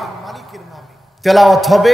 তেলাওয়াত হবে,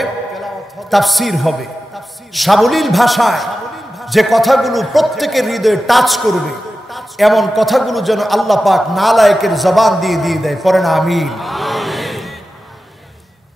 তাফসির হবে। সাবলীল ভাষায় যে কথাগুলো প্রত্যেকের হৃদয়ে টাচ করবে এমন কথাগুলো যেন আল্লাহ পাক নালায়কের জবান দিয়ে দিয়ে দেয় পরে না আমিন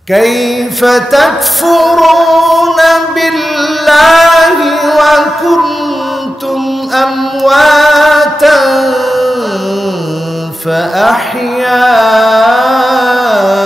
كيف تكفرون بالله وكنتم أمواتا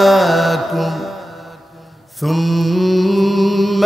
فأحياكم ثم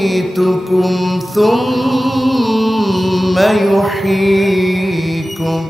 يميتكم ثم يحييكم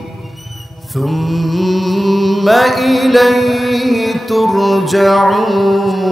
ثم إليه ترجعون.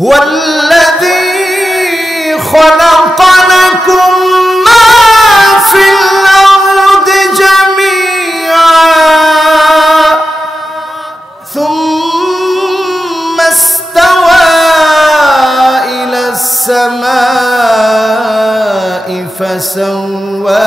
هو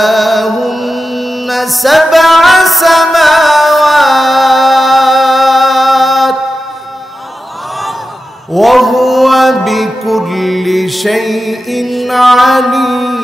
فسواهن سبع سماوات وهو بكل شيء عليم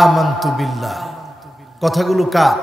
আমান্তু বিল্লাহ কথাগুলো কার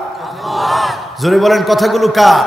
জোরে বলেন কথাগুলো কার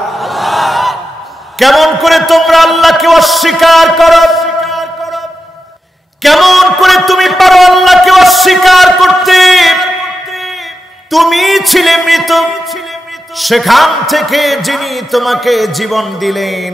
কেমন করে তোমরা আল্লাহকে অস্বীকার করো? কেমন করে তুমি পারো আল্লাহকে অস্বীকার করতে? তুমি ছিলে মৃত। সেখান থেকে যিনি তোমাকে জীবন দিলেন,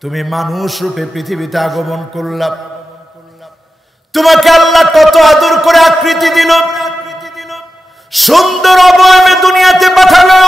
তুমি মানুষ রূপে পৃথিবীতে আগমন করলাম তোমাকে আল্লাহ কত আদর করে আকৃতি দিল। সুন্দর অবয়বে দুনিয়াতে পাঠালো।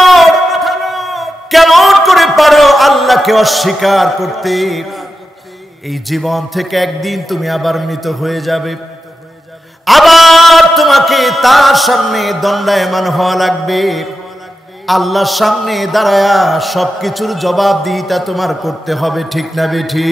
আল্লাহকে অস্বীকার করতে। এই জীবন থেকে একদিন তুমি আবার মৃত হয়ে যাবে। আবার তোমাকে তার সামনে দণ্ডায়মান হওয়া লাগবে। আল্লাহর সামনে দাঁড়ায়া সবকিছুর জবাবদিহিতা তোমার করতে হবে, ঠিক না বেঠি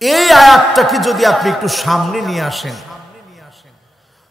এই আয়াতটাকে যদি আপনি একটু সামনে নিয়ে আসেন।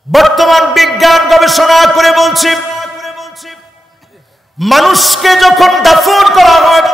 বর্তমান বিজ্ঞান গবেষণা করে বলছি মানুষকে যখন দাফন করা হয়,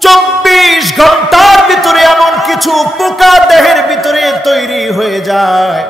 চব্বিশ ঘণ্টার ভিতরে এমন কিছু পোকা দেহের ভিতরে তৈরি হয়ে যায়।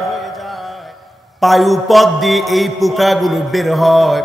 পায়ু পথ দিয়ে এই পোকাগুলো বের হয়।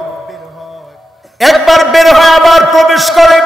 একবার বের হয় আবার প্রবেশ করে।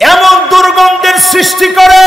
এমন দুর্গন্ধের সৃষ্টি করে।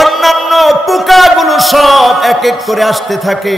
অন্যান্য পোকাগুলো সব এক এক করে আসতে থাকে।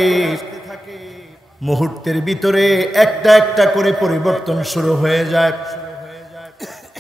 মুহূর্তের ভিতরে একটা একটা করে পরিবর্তন শুরু হয়ে যায়।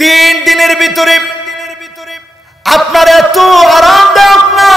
তিন দিনের ভিতরে আপনার এত আরামদায়ক না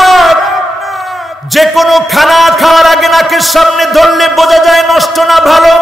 যে কোনো খানা খাওয়ার আগে নাকের সামনে ধরলে বোঝা যায় নষ্ট না ভালো।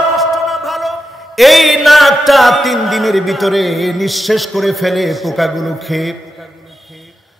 এই নাকটা তিন দিনের ভিতরে নিঃশেষ করে ফেলে পোকাগুলো খেয়ে।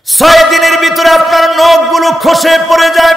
ছয় দিনের ভিতরে আপনার নখগুলো খসে পড়ে যায়।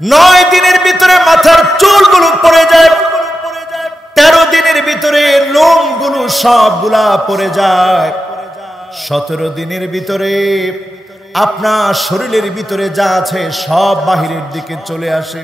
নয় দিনের ভিতরে মাথার চুলগুলো পড়ে যায়। তেরো দিনের ভিতরে লোমগুলো সবগুলা পড়ে যায়। সতেরো দিনের ভিতরে আপনার শরীরের ভিতরে যা আছে সব বাহিরের দিকে চলে আসে।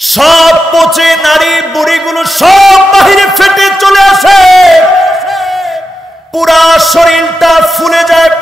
সব পচে নারী বুড়িগুলো সব বাহিরে ফেটে চলে আসে। পুরা শরীরটা ফুলে যায়।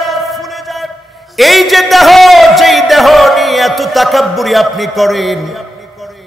এই যে দেহ তাকাব্বুরি আপনি করেন,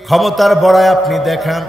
ক্ষমতার বড়ায় আপনি দেখান।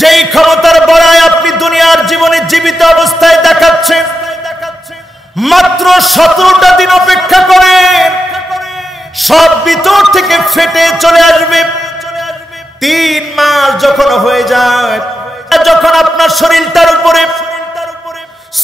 যেই ক্ষমতার বড়ায় আপনি দুনিয়ার জীবনে জীবিত অবস্থায় দেখাচ্ছেন, মাত্র সতেরোটা দিন অপেক্ষা করেন। সব ভিতর থেকে ফেটে চলে আসবে। তিন মাস যখন হয়ে যায় যখন আপনার শরীরটার উপরে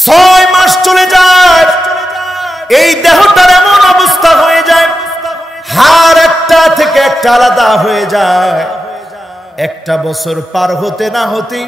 ছয় মাস চলে যায়, এই দেহটার এমন অবস্থা হয়ে যায় হার একটা থেকে একটা আলাদা হয়ে যায়। একটা বছর পার হতে না হতে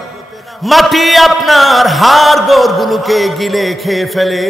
মাটি আপনার হাড় গোড়গুলোকে গিলে খেয়ে ফেলে।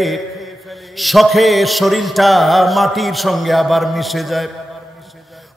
শখে শরীরটা মাটির সঙ্গে আবার মিশে যায়।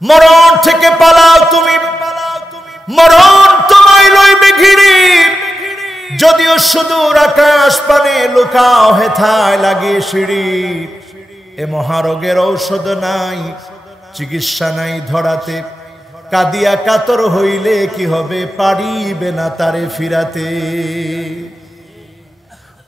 মরণ থেকে পালাও তুমি। মরণ তোমায় লইবে ঘিরি। যদিও সুদূর আকাশ পানে লুকাও হেথায় লাগিয়ে সিঁড়ি। এ মহারোগের ঔষধ নাই চিকিৎসা নাই ধরাতে। কাদিয়া কাতর হইলে কি হবে? পারিবে না তারে ফিরাতে।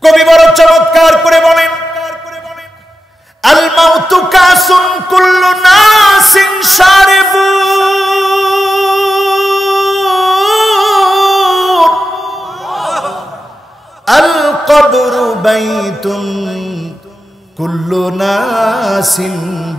কবি বড় চমৎকার করে বলেন আল আল কবরু বাইতুন কুল্লু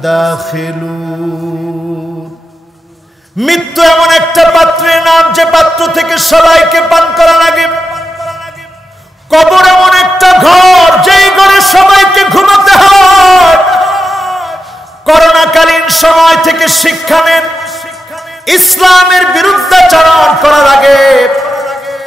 দাখিলুন মৃত্যু এমন একটা পাত্রের নাম যে পাত্র থেকে সবাইকে পান করা লাগে। কবর এমন একটা ঘর যেই ঘরে সবাইকে ঘুমাতে হয়। করোনাকালীন সময় থেকে শিক্ষা নেন। ইসলামের বিরুদ্ধাচরণ করার আগে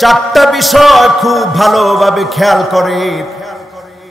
চারটা বিষয় খুব ভালোভাবে খেয়াল করে।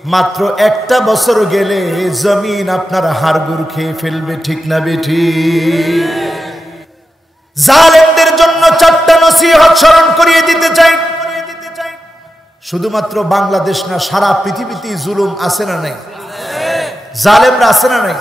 মাত্র একটা বছর গেলে জমিন আপনার হাড়গুড় খেয়ে ফেলবে, ঠিক না বেঠি? জালেমদের জন্য চারটা নসিহত স্মরণ করিয়ে দিতে চাই। শুধুমাত্র বাংলাদেশ না, সারা পৃথিবীতে জুলুম আছে না নাই? জালেমরা আছে না নাই?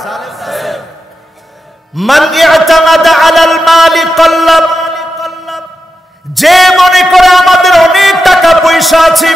যে মনে করে আমাদের অনেক টাকা পয়সা আছে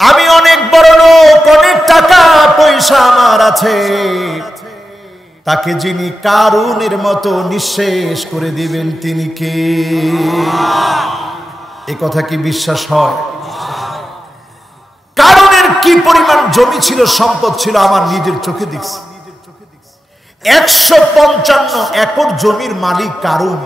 আমি অনেক বড় লোক, অনেক টাকা, পয়সা আমার আছে। তাকে যিনি কারুনের মতো নিঃশেষ করে দিবেন, তিনি কে? এ কথা কি বিশ্বাস হয়? কারণের কি পরিমাণ জমি ছিল, সম্পদ ছিল, আমার নিজের চোখে দেখছি। একশো পঞ্চান্ন একর জমির মালিক কারণ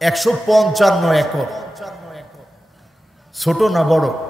একশো পঞ্চান্ন একর। ছোট না বড়?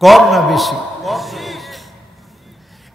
কম না বেশি?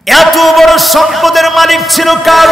এত বড় সম্পদের মালিক ছিল কার?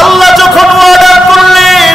আল্লাহ যখন অর্ডার করলেন,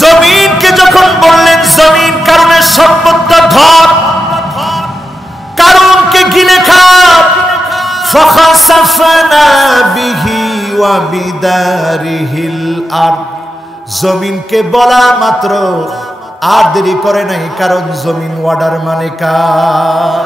জমিনকে যখন বললেন, জমিন কারণে সম্পদটা ধর কারণকে গিলে খা জমিনকে বলা মাত্র আর দেরি করে নাই, কারণ জমিন ওয়ার্ডার মানে কার?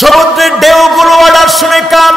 সমুদ্রের ঢেউগুলো অর্ডার শুনে কার?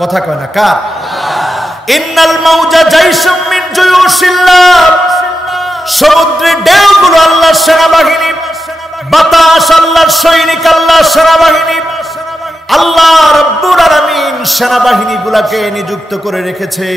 কথা কয় না, কার? ইন্নাল মাউজা জাইসুম মিন জুয়ুশিল্লাহ সমুদ্রের ঢেউগুলো আল্লাহর সেনাবাহিনী, বাতাস আল্লাহর সৈনিক, আল্লাহর সেনাবাহিনী, আল্লাহ রব্বুল আলামিন সেনাবাহিনীগুলোকে নিযুক্ত করে রেখেছে।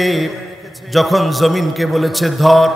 যখন জমিনকে বলেছে ধর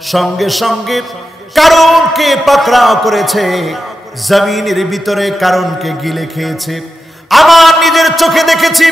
সঙ্গে সঙ্গে কারণকে পাকড়াও করেছে, জমিনের ভিতরে কারণকে গিলে খেয়েছে। আমার নিজের চোখে দেখেছি,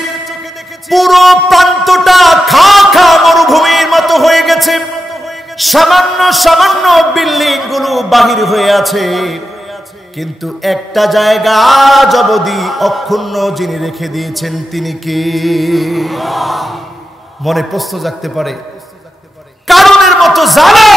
পুরো প্রান্তটা খা খা মরুভূমির মতো হয়ে গেছে। সামান্য সামান্য বিল্ডিংগুলো বাহির হয়ে আছে। কিন্তু একটা জায়গা আজ অবধি অক্ষুণ্ণ যিনি রেখে দিয়েছেন তিনি কে? মনে প্রশ্ন জাগতে পারে কারণের মতো জানো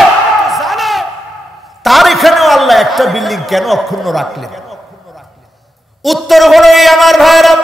তার এখানেও আল্লাহ একটা বিল্ডিং কেন অক্ষুণ্ণ রাখলেন উত্তর হলো এই আমার ভাইরা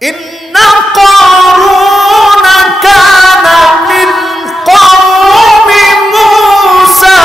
ইন্না قارون كان من قوم موسى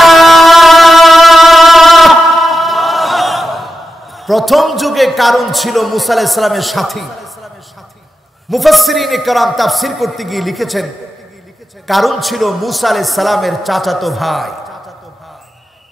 প্রথম যুগে কারণ ছিল মুসা আলাইহিস সালামের সাথী মুফাসসিরিন کرام তাফসীর করতে গিয়ে লিখেছেন কারণ ছিল মুসা আলাইহিস সালামের চাচাতো ভাই।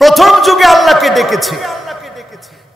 প্রথম যুগে আল্লাহকে ডেকেছে।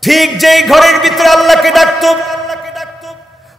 ঠিক যেই ঘরের ভিতরে আল্লাহকে ডাকত।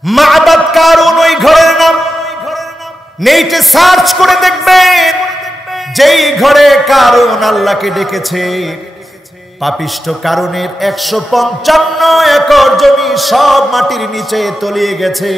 মাবাদ কারণ ওই ঘরের নাম। নেইটে সার্চ করে দেখবেন, যেই ঘরে কারণ আল্লাহকে ডেকেছে। পাপিষ্ট কারণের একশো পঞ্চান্ন একর জমি সব মাটির নিচে তলিয়ে গেছে।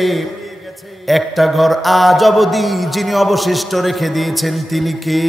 একটা ঘর আজ অবধি যিনি অবশিষ্ট রেখে দিয়েছেন তিনি কে?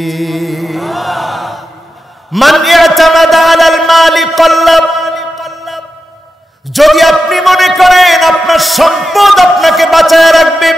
যদি আপনি মনে করেন আপনার সম্পদ আপনাকে বাঁচায় রাখবে,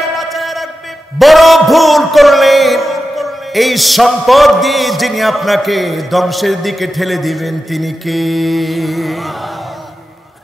বড় ভুল করলেন। এই সম্পদ দিয়ে যিনি আপনাকে ধ্বংসের দিকে ঠেলে দিবেন তিনি কে?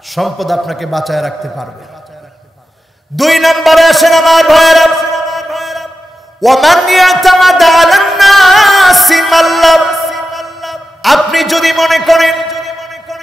সম্পদ আপনাকে বাঁচায় রাখতে পারবে দুই নম্বরে আসেন আমার মাল্লাব আপনি যদি মনে করেন,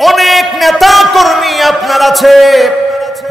অনেক নেতা কর্মী আপনার আছে।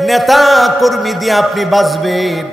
নেতা কর্মী দিয়ে আপনি বাঁচবেন।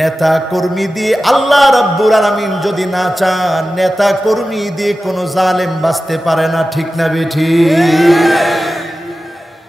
নেতা কর্মী দিয়ে আল্লাহ রাব্বুল আলামিন যদি না চান নেতা কর্মী দিয়ে কোনো জালেম বাঁচতে পারে না। ঠিক না বেঠি?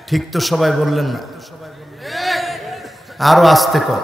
ঠিক তো সবাই বললেন না। আরও আসতে কর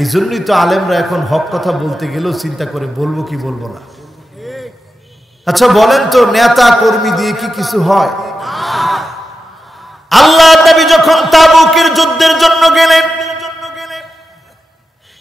এই জন্যই তো আলেমরা এখন হক কথা বলতে গেলেও চিন্তা করে বলব কি বলব না। আচ্ছা বলেন তো, নেতা কর্মী দিয়ে কি কিছু হয়? আল্লাহ নবী যখন তাবুকের যুদ্ধের জন্য গেলেন,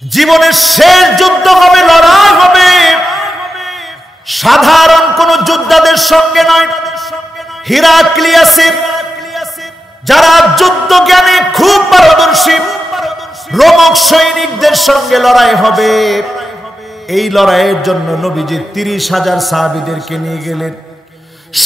জীবনের শেষ যুদ্ধ হবে, লড়াই হবে। সাধারণ কোন যোদ্ধাদের সঙ্গে নয়। হিরাক্লিয়াসের যারা যুদ্ধ জ্ঞানে খুব পারদর্শী, রোমক সৈনিকদের সঙ্গে লড়াই হবে। এই লড়াইয়ের জন্য নবীজি তিরিশ হাজার সাহাবিদেরকে নিয়ে গেলেন।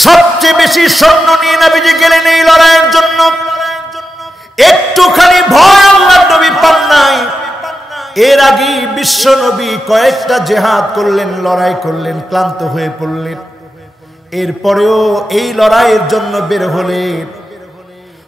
সবচেয়ে বেশি সৈন্য নিয়ে নবীজি গেলেন এই লড়াইয়ের জন্য। একটুখানি ভয় আল্লাহ নবী পান নাই। এর আগে বিশ্ব নবী কয়েকটা জেহাদ করলেন, লড়াই করলেন, ক্লান্ত হয়ে পড়লেন। এরপরেও এই লড়াইয়ের জন্য বের হলেন।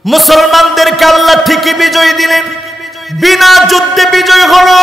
মুসলমানদেরকে আল্লাহ ঠিকই বিজয় দিলেন। বিনা যুদ্ধে বিজয় হলো।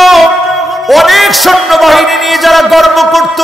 অনেক সৈন্যবাহিনী নিয়ে যারা গর্ব করত,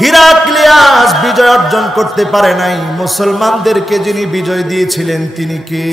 হিরাক্লিয়াস বিজয় অর্জন করতে পারে নাই। মুসলমানদেরকে যিনি বিজয় দিয়েছিলেন, তিনি কে?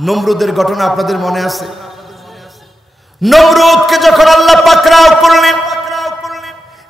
নমরুদের ঘটনা আপনাদের মনে আছে? নমরুদকে যখন আল্লাহ পাকরাও করলেন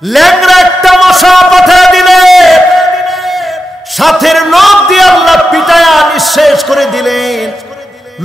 ল্যাংরা একটা মশা পাঠিয়ে দিলেন। সাথের লোক দিয়ে আল্লাহ পিটায়া নিঃশেষ করে দিলেন।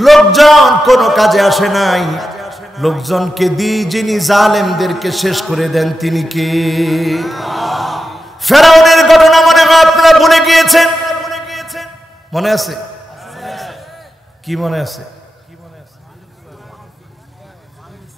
লোকজন কোনো কাজে আসে নাই। লোকজনকে দিয়ে যিনি জালেমদেরকে শেষ করে দেন, তিনি কে? ফেরাউনের ঘটনা মনে হয় আপনারা ভুলে গিয়েছেন। মনে আছে? কি মনে আছে?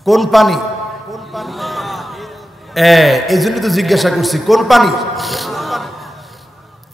কোন পানি? এই জন্য তো জিজ্ঞাসা করছি, কোন পানি?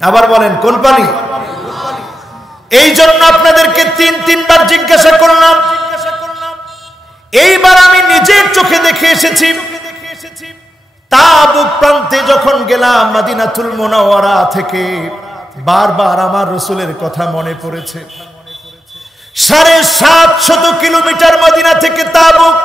আবার বলেন কোন পানি এই জন্য আপনাদেরকে তিন, তিনবার জিজ্ঞাসা করলাম। এইবার আমি নিজের চোখে দেখে এসেছি। যখন গেলাম মাদিনাতুল মোনাওয়ারা থেকে, বারবার আমার রসুলের কথা মনে পড়েছে। সাড়ে সাতশত কিলোমিটার মদিনা থেকে তাবুক।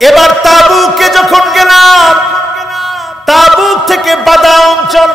এবার তাবুকে যখন গেলাম, তাবুক থেকে বাদা অঞ্চল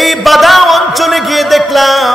এই বাদা অঞ্চলে গিয়ে দেখলাম,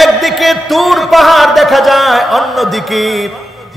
একদিকে তুর পাহাড় দেখা যায়, অন্যদিকে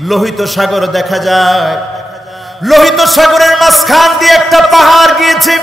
লোহিত সাগর দেখা যায়। লোহিত সাগরের মাঝখান দিয়ে একটা পাহাড় গিয়েছে।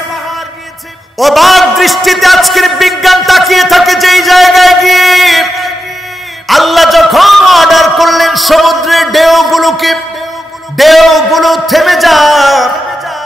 অবাক দৃষ্টিতে আজকের বিজ্ঞান তাকিয়ে থাকে যেই জায়গায় গিয়ে। আল্লাহ যখন অর্ডার করলেন সমুদ্রের ঢেউগুলোকে, ঢেউগুলো থেমে যা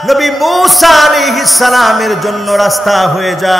নবী মুসা আলাইহিস সালামের জন্য রাস্তা হয়ে যা।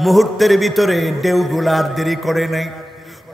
মুহূর্তের ভিতরে ঢেউগুলার দেরি করে নাই।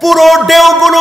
পুরো ঢেউগুলো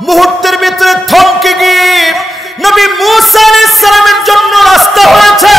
মুহূর্তের ভিতরে থমকে গিয়ে নবী মুসা আলাইহিস সালামের জন্য রাস্তা হয়েছে।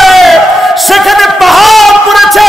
সেখানে পাহাড় পড়েছে।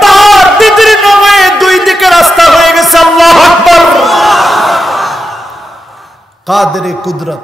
পাহাড় বিদীর্ণ হয়ে দুই দিকে রাস্তা হয়ে গেছে। আল্লাহ আকবার। কাদেরে কুদরত?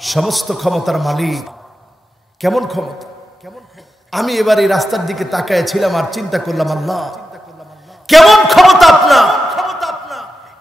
সমস্ত ক্ষমতার মালিক কেমন ক্ষমতা? আমি এবার এই রাস্তার দিকে তাকায় ছিলাম আর চিন্তা করলাম, আল্লাহ, কেমন ক্ষমতা আপনার?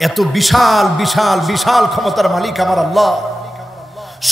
এত বিশাল বিশাল বিশাল ক্ষমতার মালিক আমার আল্লাহ।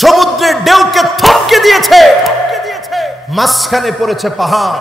সমুদ্রের ঢেউকে থমকে দিয়েছে। মাঝখানে পড়েছে পাহাড়।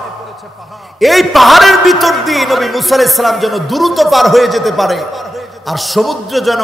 এই পাহাড়ের ভিতর দিয়ে নবী মুসা ইসলাম যেন দ্রুত পার হয়ে যেতে পারে। আর সমুদ্র যেন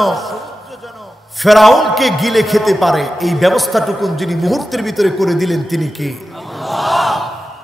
ফেরাউনকে গিলে খেতে পারে। এই ব্যবস্থাটুকুন যিনি মুহূর্তের ভিতরে করে দিলেন, তিনি কে?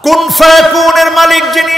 কোন মালিক যিনি?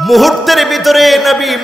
মুহূর্তের ভিতরে নবী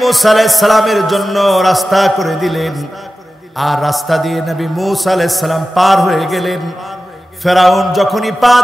জন্য রাস্তা করে দিলেন। আর রাস্তা দিয়ে নবী পার হয়ে গেলেন। ফেরাউন যখনই পা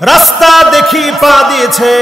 রাস্তা দেখি পা দিয়েছে।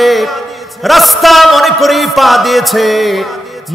রাস্তা মনে করি পা দিয়েছে।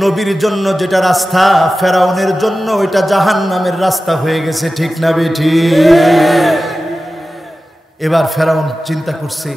নবীর জন্য যেটা রাস্তা, ফেরাউনের জন্য ওইটা জাহান নামের রাস্তা হয়ে গেছে, ঠিক না বেঠি এবার ফেরাউন চিন্তা করছে,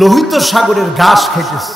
লোহিত সাগরের ঘাস খাইতেছে,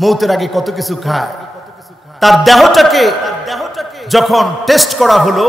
মৌতের আগে কত কিছু খায়। তার দেহটাকে যখন টেস্ট করা হলো,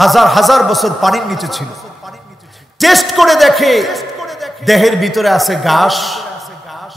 হাজার হাজার বছর পানির নিচে ছিল। টেস্ট করে দেখে, দেহের ভিতরে আছে ঘাস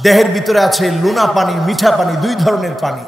দেহের ভিতরে আছে লুনা পানি, মিঠা পানি, দুই ধরনের পানি।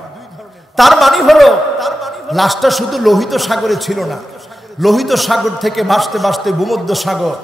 তার মানে হলো, লাশটা শুধু লোহিত সাগরে ছিল না। লোহিত সাগর থেকে বাসতে বাসতে ভূমধ্য সাগর।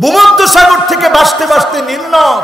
ভূমধ্য সাগর থেকে বাসতে বাসতে নিম্ন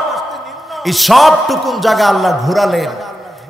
এই সবটুকুন জায়গা আল্লাহ ঘোরালেন।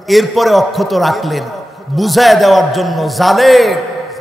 এরপরে অক্ষত রাখলেন। বুঝায় দেওয়ার জন্য জালে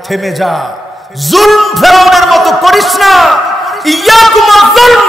থেমে যা। জুলম ফেরাউনের মতো করিস না। ইয়াকুম আয-যুলম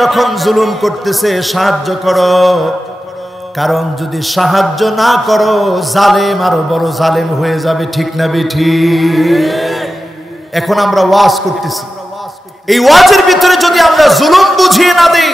যখন জুলুম করতেছে, সাহায্য করো। কারণ যদি সাহায্য না করো, জালেম আরও বড় জালেম হয়ে যাবে, ঠিক না বেঠি? এখন আমরা ওয়াজ করতেছি। এই ওয়াজের ভিতরে যদি আমরা জুলুম বুঝিয়ে না দেই,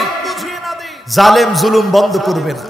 জালেম জুলুম বন্ধ করবে না।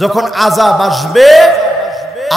যখন আজাব আসবে,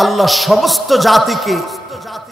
আল্লাহ সমস্ত জাতিকে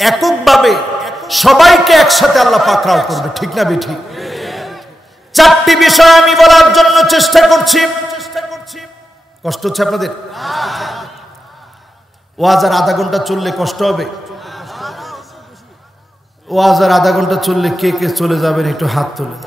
এককভাবে সবাইকে একসাথে আল্লাহ পাকড়াও করবে, ঠিক না বেঠি? চারটি বিষয় আমি বলার জন্য চেষ্টা করছি। কষ্ট হচ্ছে আপনাদের? ওয়াজ আর আধা ঘণ্টা চললে কষ্ট হবে। ওয়াজ আর আধা ঘণ্টা চললে কে কে চলে যাবেন একটু হাত তুলে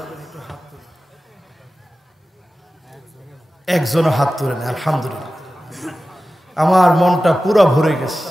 একজনও হাত তুলে নেই আলহামদুলিল্লাহ। আমার মনটা পুরো ভরে গেছে।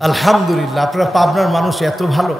আলহামদুলিল্লাহ, আপনারা পাবনার মানুষ এত ভালো।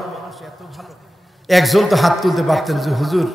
একজন তো হাত তুলতে পারতেন যে, হুজুর,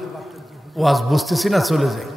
ওয়াজ বুঝতেছি না, চলে যাই।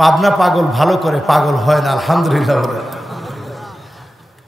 পাবনা পাগল ভালো করে, পাগল হয় না, আলহামদুলিল্লাহ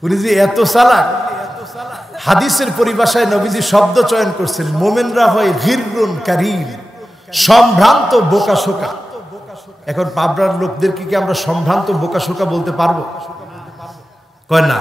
উনি যে এত চালাক হাদিসের পরিভাষায় নবীজি শব্দ চয়ন করছেন, মোমেনরা হয় গিররুন কারিম, সম্ভ্রান্ত বোকা শোকা। এখন পাবনার লোকদেরকে কি আমরা সম্ভ্রান্ত বোকা শোকা বলতে পারব? কয় না।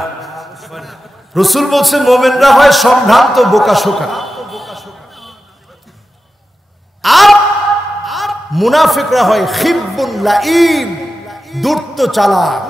রসুল বলছেন, মোমেনরা হয় সম্ভ্রান্ত, বোকা, শোকা। আর মুনাফিকরা হয় খিব্বুন লাইম দূর্ত চালাক।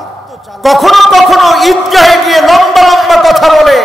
কখনো কখনো ঈদগাহে গিয়ে লম্বা লম্বা কথা বলে,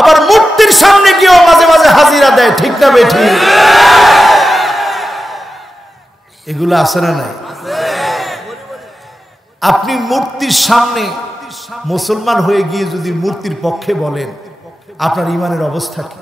আবার মূর্তির সামনে গিয়েও মাঝে মাঝে হাজিরা দেয়, ঠিক না বেঠি? এগুলো আছে না নাই? আপনি মূর্তির সামনে মুসলমান হয়ে গিয়ে যদি মূর্তির পক্ষে বলেন, আপনার ইমানের অবস্থা কি?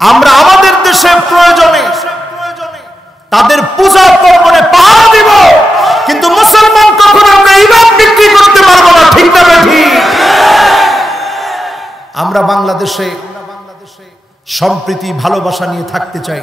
আমরা আমাদের দেশে প্রয়োজনে তাদের পূজা পর্বণে পাহারা দিব, কিন্তু মুসলমান কখনো আমরা ইমান বিক্রি করতে পারব না, ঠিক না আমরা বাংলাদেশে সম্প্রীতি, ভালোবাসা নিয়ে থাকতে চাই।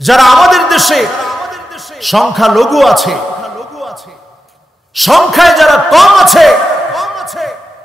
যারা আমাদের দেশে সংখ্যা লঘু আছে সংখ্যায় যারা কম আছে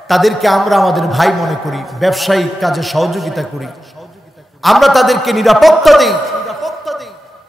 তাদেরকে আমরা আমাদের ভাই মনে করি ব্যবসায়িক কাজে সহযোগিতা করি। আমরা তাদেরকে নিরাপত্তা দিই।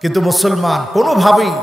কিন্তু মুসলমান কোনোভাবেই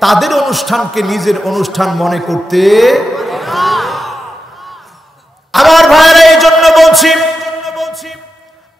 তাদের অনুষ্ঠানকে নিজের অনুষ্ঠান মনে করতে আমার ভাইয়েরা এই জন্য বলছি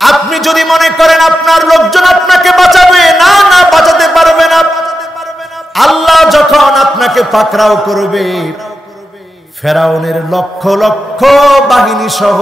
আপনি যদি মনে করেন আপনার লোকজন আপনাকে বাঁচাবে না না। বাঁচাতে পারবে না। আল্লাহ যখন আপনাকে পাকড়াও করবে, ফেরাউনের লক্ষ লক্ষ বাহিনী সহ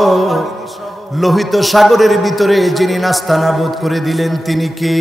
লোহিত সাগরের ভিতরে যিনি নাস্তানাবোধ করে দিলেন, তিনি কে?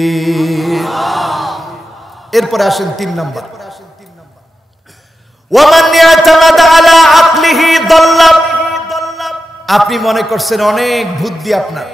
এরপরে আসেন তিন নাম্বার। আপনি মনে করছেন অনেক বুদ্ধি আপনার।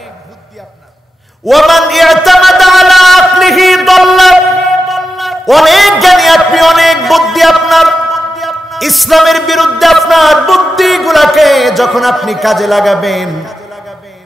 ইসলামের বিরুদ্ধে আপনার বুদ্ধিগুলাকে যখন আপনি কাজে লাগাবেন,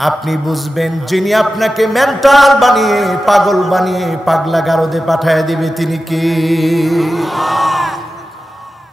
আপনি বুঝবেন যিনি আপনাকে মেন্টাল বানিয়ে, পাগল বানিয়ে, পাগলা গারদে পাঠায় দিবে তিনি কি?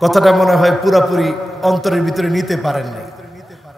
কথাটা মনে হয় পুরাপুরি অন্তরের ভিতরে নিতে পারেন নাই।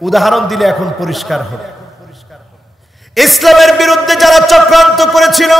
উদাহরণ দিলে এখন পরিষ্কার হবে। ইসলামের বিরুদ্ধে যারা চক্রান্ত করেছিল,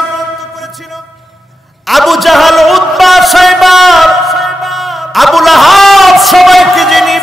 আবু জাহাল উদ্বা সাইবাব আবুল আহাব সবাইকে যিনি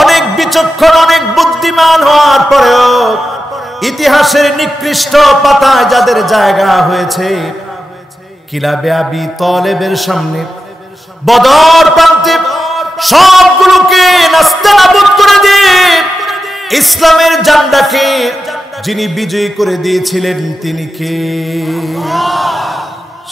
অনেক বিচক্ষণ, অনেক বুদ্ধিমান হওয়ার পরেও ইতিহাসের নিকৃষ্ট পাতায় যাদের জায়গা হয়েছে, কিলাবে আবি তলেবের সামনে, বদর প্রান্তে সবগুলোকে ইসলামের জান্ডাকে যিনি বিজয়ী করে দিয়েছিলেন তিনি কে?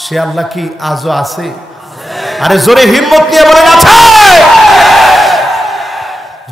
সে আল্লাহ কি আজও আছে? আরে জোরে হিম্মত নিয়ে বলেন, আছে!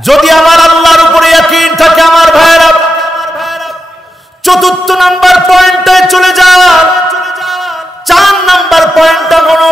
যদি আমার আল্লাহর উপরে ইয়াকিন থাকে আমার ভাইরা চতুর্থ নাম্বার পয়েন্টে চলে যান। চার নাম্বার পয়েন্টটা হলো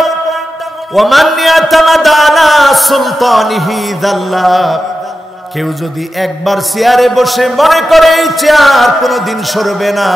কেউ যদি একবার চেয়ারে বসে মনে করে এই চেয়ার কোনোদিন সরবে না।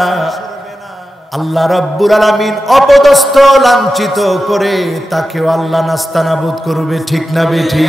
আল্লাহ রব্বুর আলামিন অপদস্থ, লাঞ্ছিত করে তাকেও আল্লাহ নাস্তানাবুদ করবে, ঠিক না বেঠি?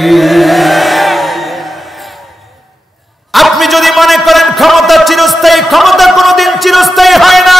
আপনি যদি মনে করেন ক্ষমতা চিরস্থায়ী, ক্ষমতা কোনোদিন চিরস্থায়ী হয় না।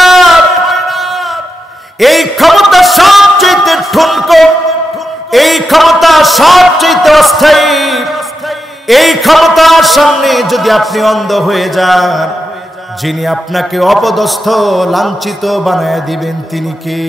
এই ক্ষমতা সবচেয়ে ঠুনকো, এই ক্ষমতা সবচেয়ে অস্থায়ী। এই ক্ষমতার সামনে যদি আপনি অন্ধ হয়ে যান যিনি আপনাকে অপদস্থ, লাঞ্ছিত বানায় দিবেন, তিনি কে?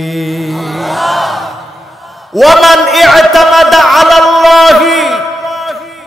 ইআতামাদা আলাল্লাহি।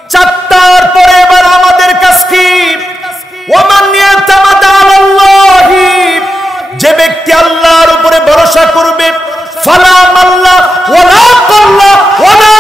চারটার পরে এবার আমাদের কাছ কি? ওয়ামান ইআতামাদা আলাল্লাহি। যে ব্যক্তি আল্লাহর উপরে ভরসা করবে, ফালা মাল্লা, ওয়ালা কাল্লা, ওয়ালা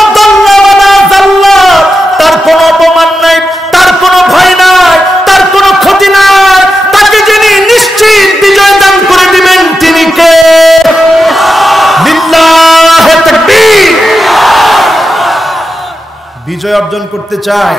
বিজয় অর্জন করতে চাই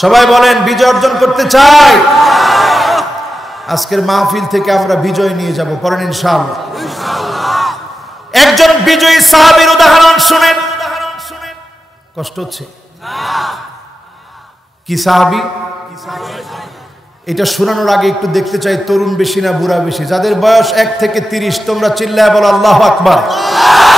সবাই বলেন, বিজয় অর্জন করতে চাই আজকের মাহফিল থেকে আমরা বিজয় নিয়ে যাব পরেন ইনশাআল্লাহ। একজন বিজয়ী সাহাবীর উদাহরণ শুনেন। কষ্ট হচ্ছে? কি সাহাবি? এটা শোনানোর আগে একটু দেখতে চাই, তরুণ বেশি না বুড়া বেশি? যাদের বয়স এক থেকে তিরিশ, তোমরা চিল্লায় বলো, আল্লাহ আকবার।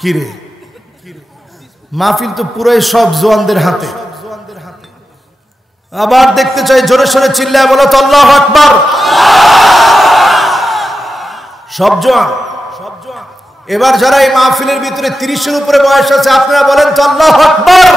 কিরে মাহফিল তো পুরোই সব জোয়ানদের হাতে। আবার দেখতে চাই, জোরে সোরে চিল্লায় বলো তো, আল্লাহ আকবার। সব জোয়ান। এবার যারা এই মাহফিলের ভিতরে তিরিশের উপরে বয়স আছে, আপনারা বলেন তো, আল্লাহ আকবার।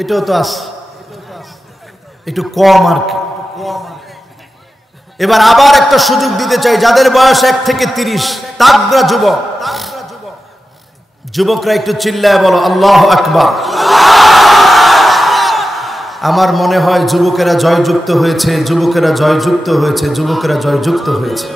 এটাও তো আছে একটু কম আর কি। এবার আবার একটা সুযোগ দিতে চাই, যাদের বয়স এক থেকে তিরিশ, তাগরা যুবক। যুবকরা একটু চিল্লায় বলো, আল্লাহ আকবার। আমার মনে হয় যুবকেরা জয়যুক্ত হয়েছে, যুবকেরা জয়যুক্ত হয়েছে, যুবকেরা জয়যুক্ত হয়েছে।